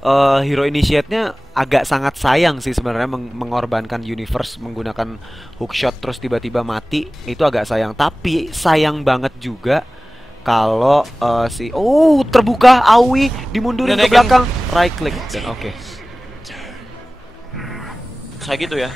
eh, hero initiate-nya agak sangat sayang sih sebenarnya meng- mengorbankan universe menggunakan hookshot terus tiba-tiba mati itu agak sayang. Tapi sayang banget juga kalau eh, si oh terbuka Awi dimundurin Dan ke kan- belakang. Right click. Dan oke. saya gitu ya.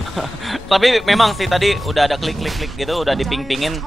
Tapi memang sih tadi udah ada klik klik klik gitu udah diping pingin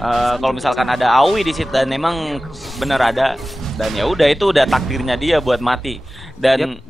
Eh, kalau misalkan ada Awi di situ dan memang bener ada dan ya udah itu udah takdirnya dia buat mati. Dan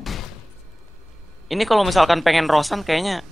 ini kalau misalkan pengen Rosan kayaknya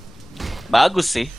bagus sih.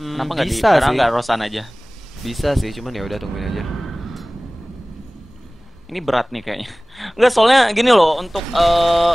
Hmm, kenapa nggak di bisa kenapa sih. nggak Rosan aja? Bisa sih, cuman ya udah tungguin aja. Ini berat nih kayaknya Enggak soalnya gini loh untuk eh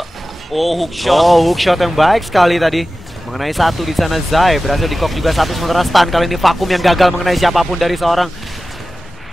oh hookshot Oh, hookshot yang baik sekali tadi. Mengenai satu di sana Zai berhasil di juga satu sementara stun kali ini vakum yang gagal mengenai siapa pun dari seorang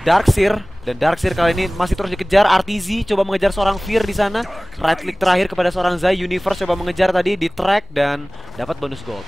Darkseer dan Darkseer kali ini masih terus dikejar RTZ coba mengejar seorang Fear di sana right click terakhir kepada seorang Zai Universe coba mengejar tadi di track dan dapat bonus gold.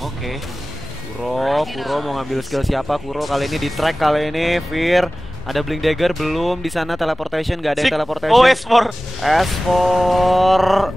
Oke. Kuro, Kuro mau ngambil skill siapa? Kuro kali ini di track kali ini Fear ada Blink Dagger? Belum. Di sana teleportation gak ada yang teleportation. oh S4 S4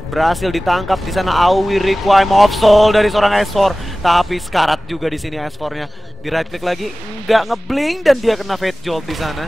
berhasil ditangkap. Di sana Awi require of soul dari seorang S4 tapi sekarat juga di sini S4-nya di right click lagi nggak ngeblink dan dia kena fate jolt di sana.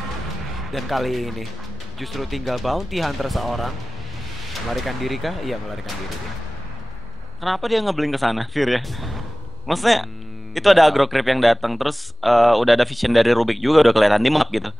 Dan kali ini justru tinggal bounty hunter seorang. Melarikan diri kah? Iya melarikan diri dia. kenapa dia ngebling ke sana Fir ya? Maksudnya Hmm, itu ada agro creep yang datang terus eh, udah ada vision dari Rubik juga udah kelihatan di map gitu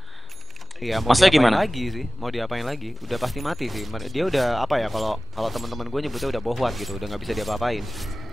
Iya, mau Maksudnya gimana? lagi sih? Mau diapain lagi? Udah pasti mati sih. Dia udah apa ya? Kalau kalau teman-teman gue nyebutnya udah bohwat gitu, udah nggak bisa diapa-apain.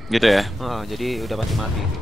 gitu ya Heeh, jadi udah pasti mati sih.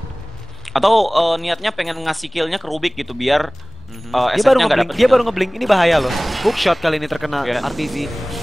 Atau eh, niatnya pengen ngasih killnya ke Rubik gitu biar eh, dia baru SF-nya nggak ngeblink, dia kill. baru ngeblink. Ini bahaya loh. Hook shot kali ini terkena Iya. RTZ.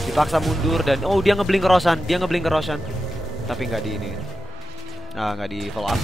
Dipaksa mundur dan oh dia ngeblink ke Roshan, dia ngeblink ke Roshan. Tapi nggak di ini. Nah, nggak di follow up.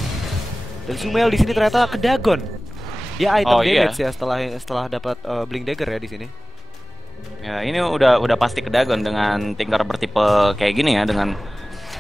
Dan Sumail di sini ternyata ke Dagon. Dia item Oh, iya. damage ya setelah setelah dapat eh, blink dagger ya di sini. Ya, ini udah udah pasti ke Dagon dengan Tinker bertipe kayak gini ya dengan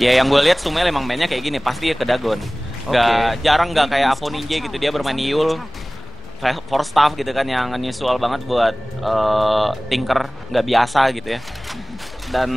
ya yang gue lihat Sumail emang mainnya kayak gini pasti ya ke Dagon. Gak jarang nggak kayak Avo Ninja gitu dia bermain Yul for staff gitu kan yang unusual banget buat eh, Tinker nggak biasa gitu ya. Dan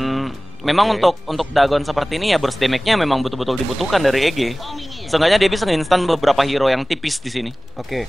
memang Oke. untuk untuk Dagon seperti ini ya burst damage-nya memang betul-betul dibutuhkan dari EG. Seenggaknya dia bisa nginstan beberapa hero yang tipis di sini. Oke,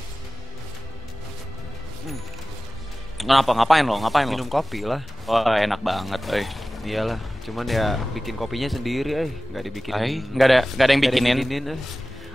Kenapa? Ngapain lo? Ngapain lo? minum kopi lah. Wah, enak banget, euy. Iyalah, cuman ya bikin kopinya sendiri eh, nggak dibikin. Ay, nggak ada nggak ada yang nggak ada bikinin. eh.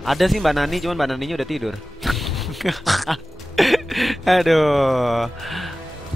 Ada sih Mbak Nani, cuman Mbak Naninya udah tidur. Aduh.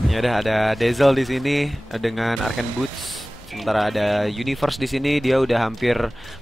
Ya udah ada Dazzle di sini eh, dengan Arcane Boots. Sementara ada Universe di sini, dia udah hampir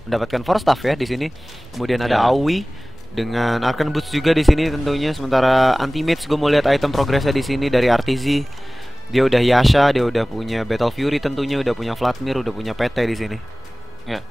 mendapatkan Force Staff ya di sini. Kemudian ada Ya. Aoi dengan Arcane Boots juga di sini tentunya. Sementara Anti-Mage gue mau lihat item progresnya di sini dari RTZ. Dia udah Yasha, dia udah punya Battle Fury tentunya, udah punya Vladimir, udah punya PT di sini. Ya.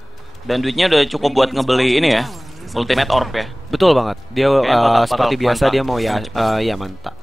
Dan duitnya udah cukup buat ngebeli ini ya. Ultimate Orb ya. Betul banget. Dia Kayaknya uh, seperti biasa mantap. dia mau ya uh, ya mantap.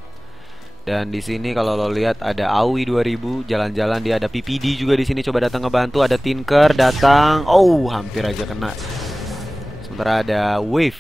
Dan di sini kalau lo lihat ada Awi 2000 jalan-jalan dia ada PPD juga di sini coba datang ngebantu ada Tinker datang. Oh, hampir aja kena. Sementara ada Wave.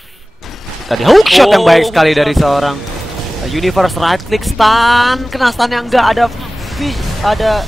Tadi hook shot yang Oh, baik sekali dari seorang uh, Universe right click stun. Kena stun yang enggak ada fi- ada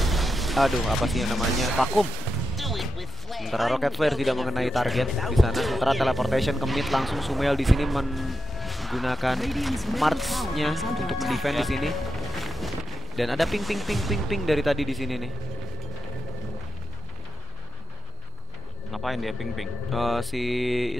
aduh apa sih yang namanya? Vakum. Sementara Rocket Flare tidak mengenai target di sana. Sementara teleportation ke mid langsung Sumail di sini menggunakan March-nya untuk defend di sini. Dan ada ping ping ping ping ping dari tadi di sini nih. Ngapain dia ping-ping? Eh, si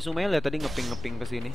Sumail ya tadi ngeping ngeping ke sini.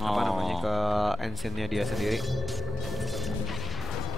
Apa Oh. namanya ke ancient-nya dia sendiri.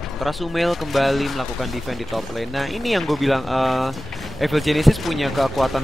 Sementara Sumail kembali melakukan defend di top lane. Nah ini yang gue bilang eh Evil Genesis punya kekuatan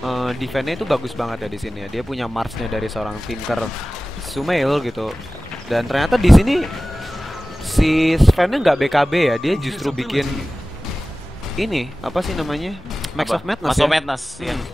eh defense-nya itu bagus banget ya di sini ya. Dia punya Mars-nya dari seorang Tinker Sumail gitu. Dan ternyata di sini si Sven-nya nggak BKB ya. Dia justru bikin ini apa sih namanya Max Apa? of Madness. Max ya? of Madness, iya. Hmm.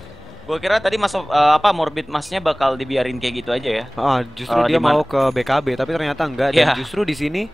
Gue kira tadi Mas of- eh, apa Morbid Masnya bakal dibiarin kayak gitu aja ya. Ah, justru Oh, dia mau ke BKB tapi ternyata enggak dan Iya. justru di sini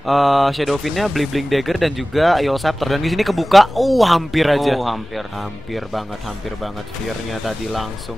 eh Shadowfin-nya beli Blink Dagger dan juga Eol Scepter dan di sini kebuka. Oh, hampir aja. Oh, hampir. Hampir banget, hampir banget Fear-nya tadi langsung.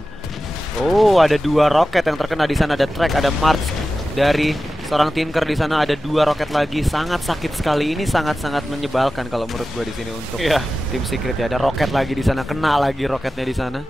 Oh, ada dua roket yang terkena di sana ada track, ada march dari seorang Tinker di sana ada dua roket lagi. Sangat sakit sekali. Ini sangat-sangat menyebalkan kalau menurut gue di sini untuk Iya. tim Secret ya. Ada roket lagi di sana, kena lagi roketnya di sana.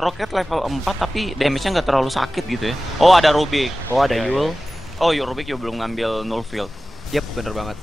Roket level 4 tapi damage-nya nggak terlalu sakit gitu ya. Oh, ada Rubik. Oh, ada Iya, Yul. Oh, yo Rubik juga belum ngambil null field. Yep, bener banget.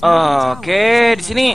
Tower Oke, is di sini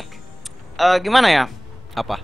eh, gimana ya? Apa?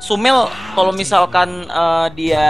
Sumil kalau misalkan eh, dia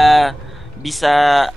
bisa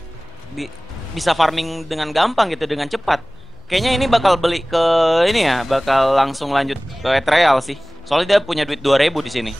di- bisa farming dengan gampang gitu dengan cepat. Kayaknya ini bakal beli ke ini ya, bakal langsung lanjut ke Ethereal sih. Soalnya dia punya duit 2000 di sini.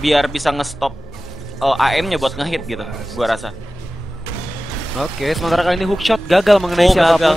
Biar bisa nge-stop eh, AM-nya buat ngehit gitu, gua rasa. Oke, sementara kali ini hookshot gagal mengenai Oh, siapa pun. gagal.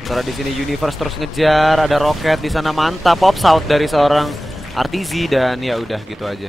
Sementara di sini Universe terus ngejar, ada roket di sana mantap, pops out dari seorang RTZ dan ya udah gitu aja.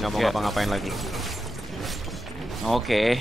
Nggak mau ngapa-ngapain lagi. Oke.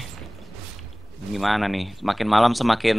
Gimana nih? Semakin malam semakin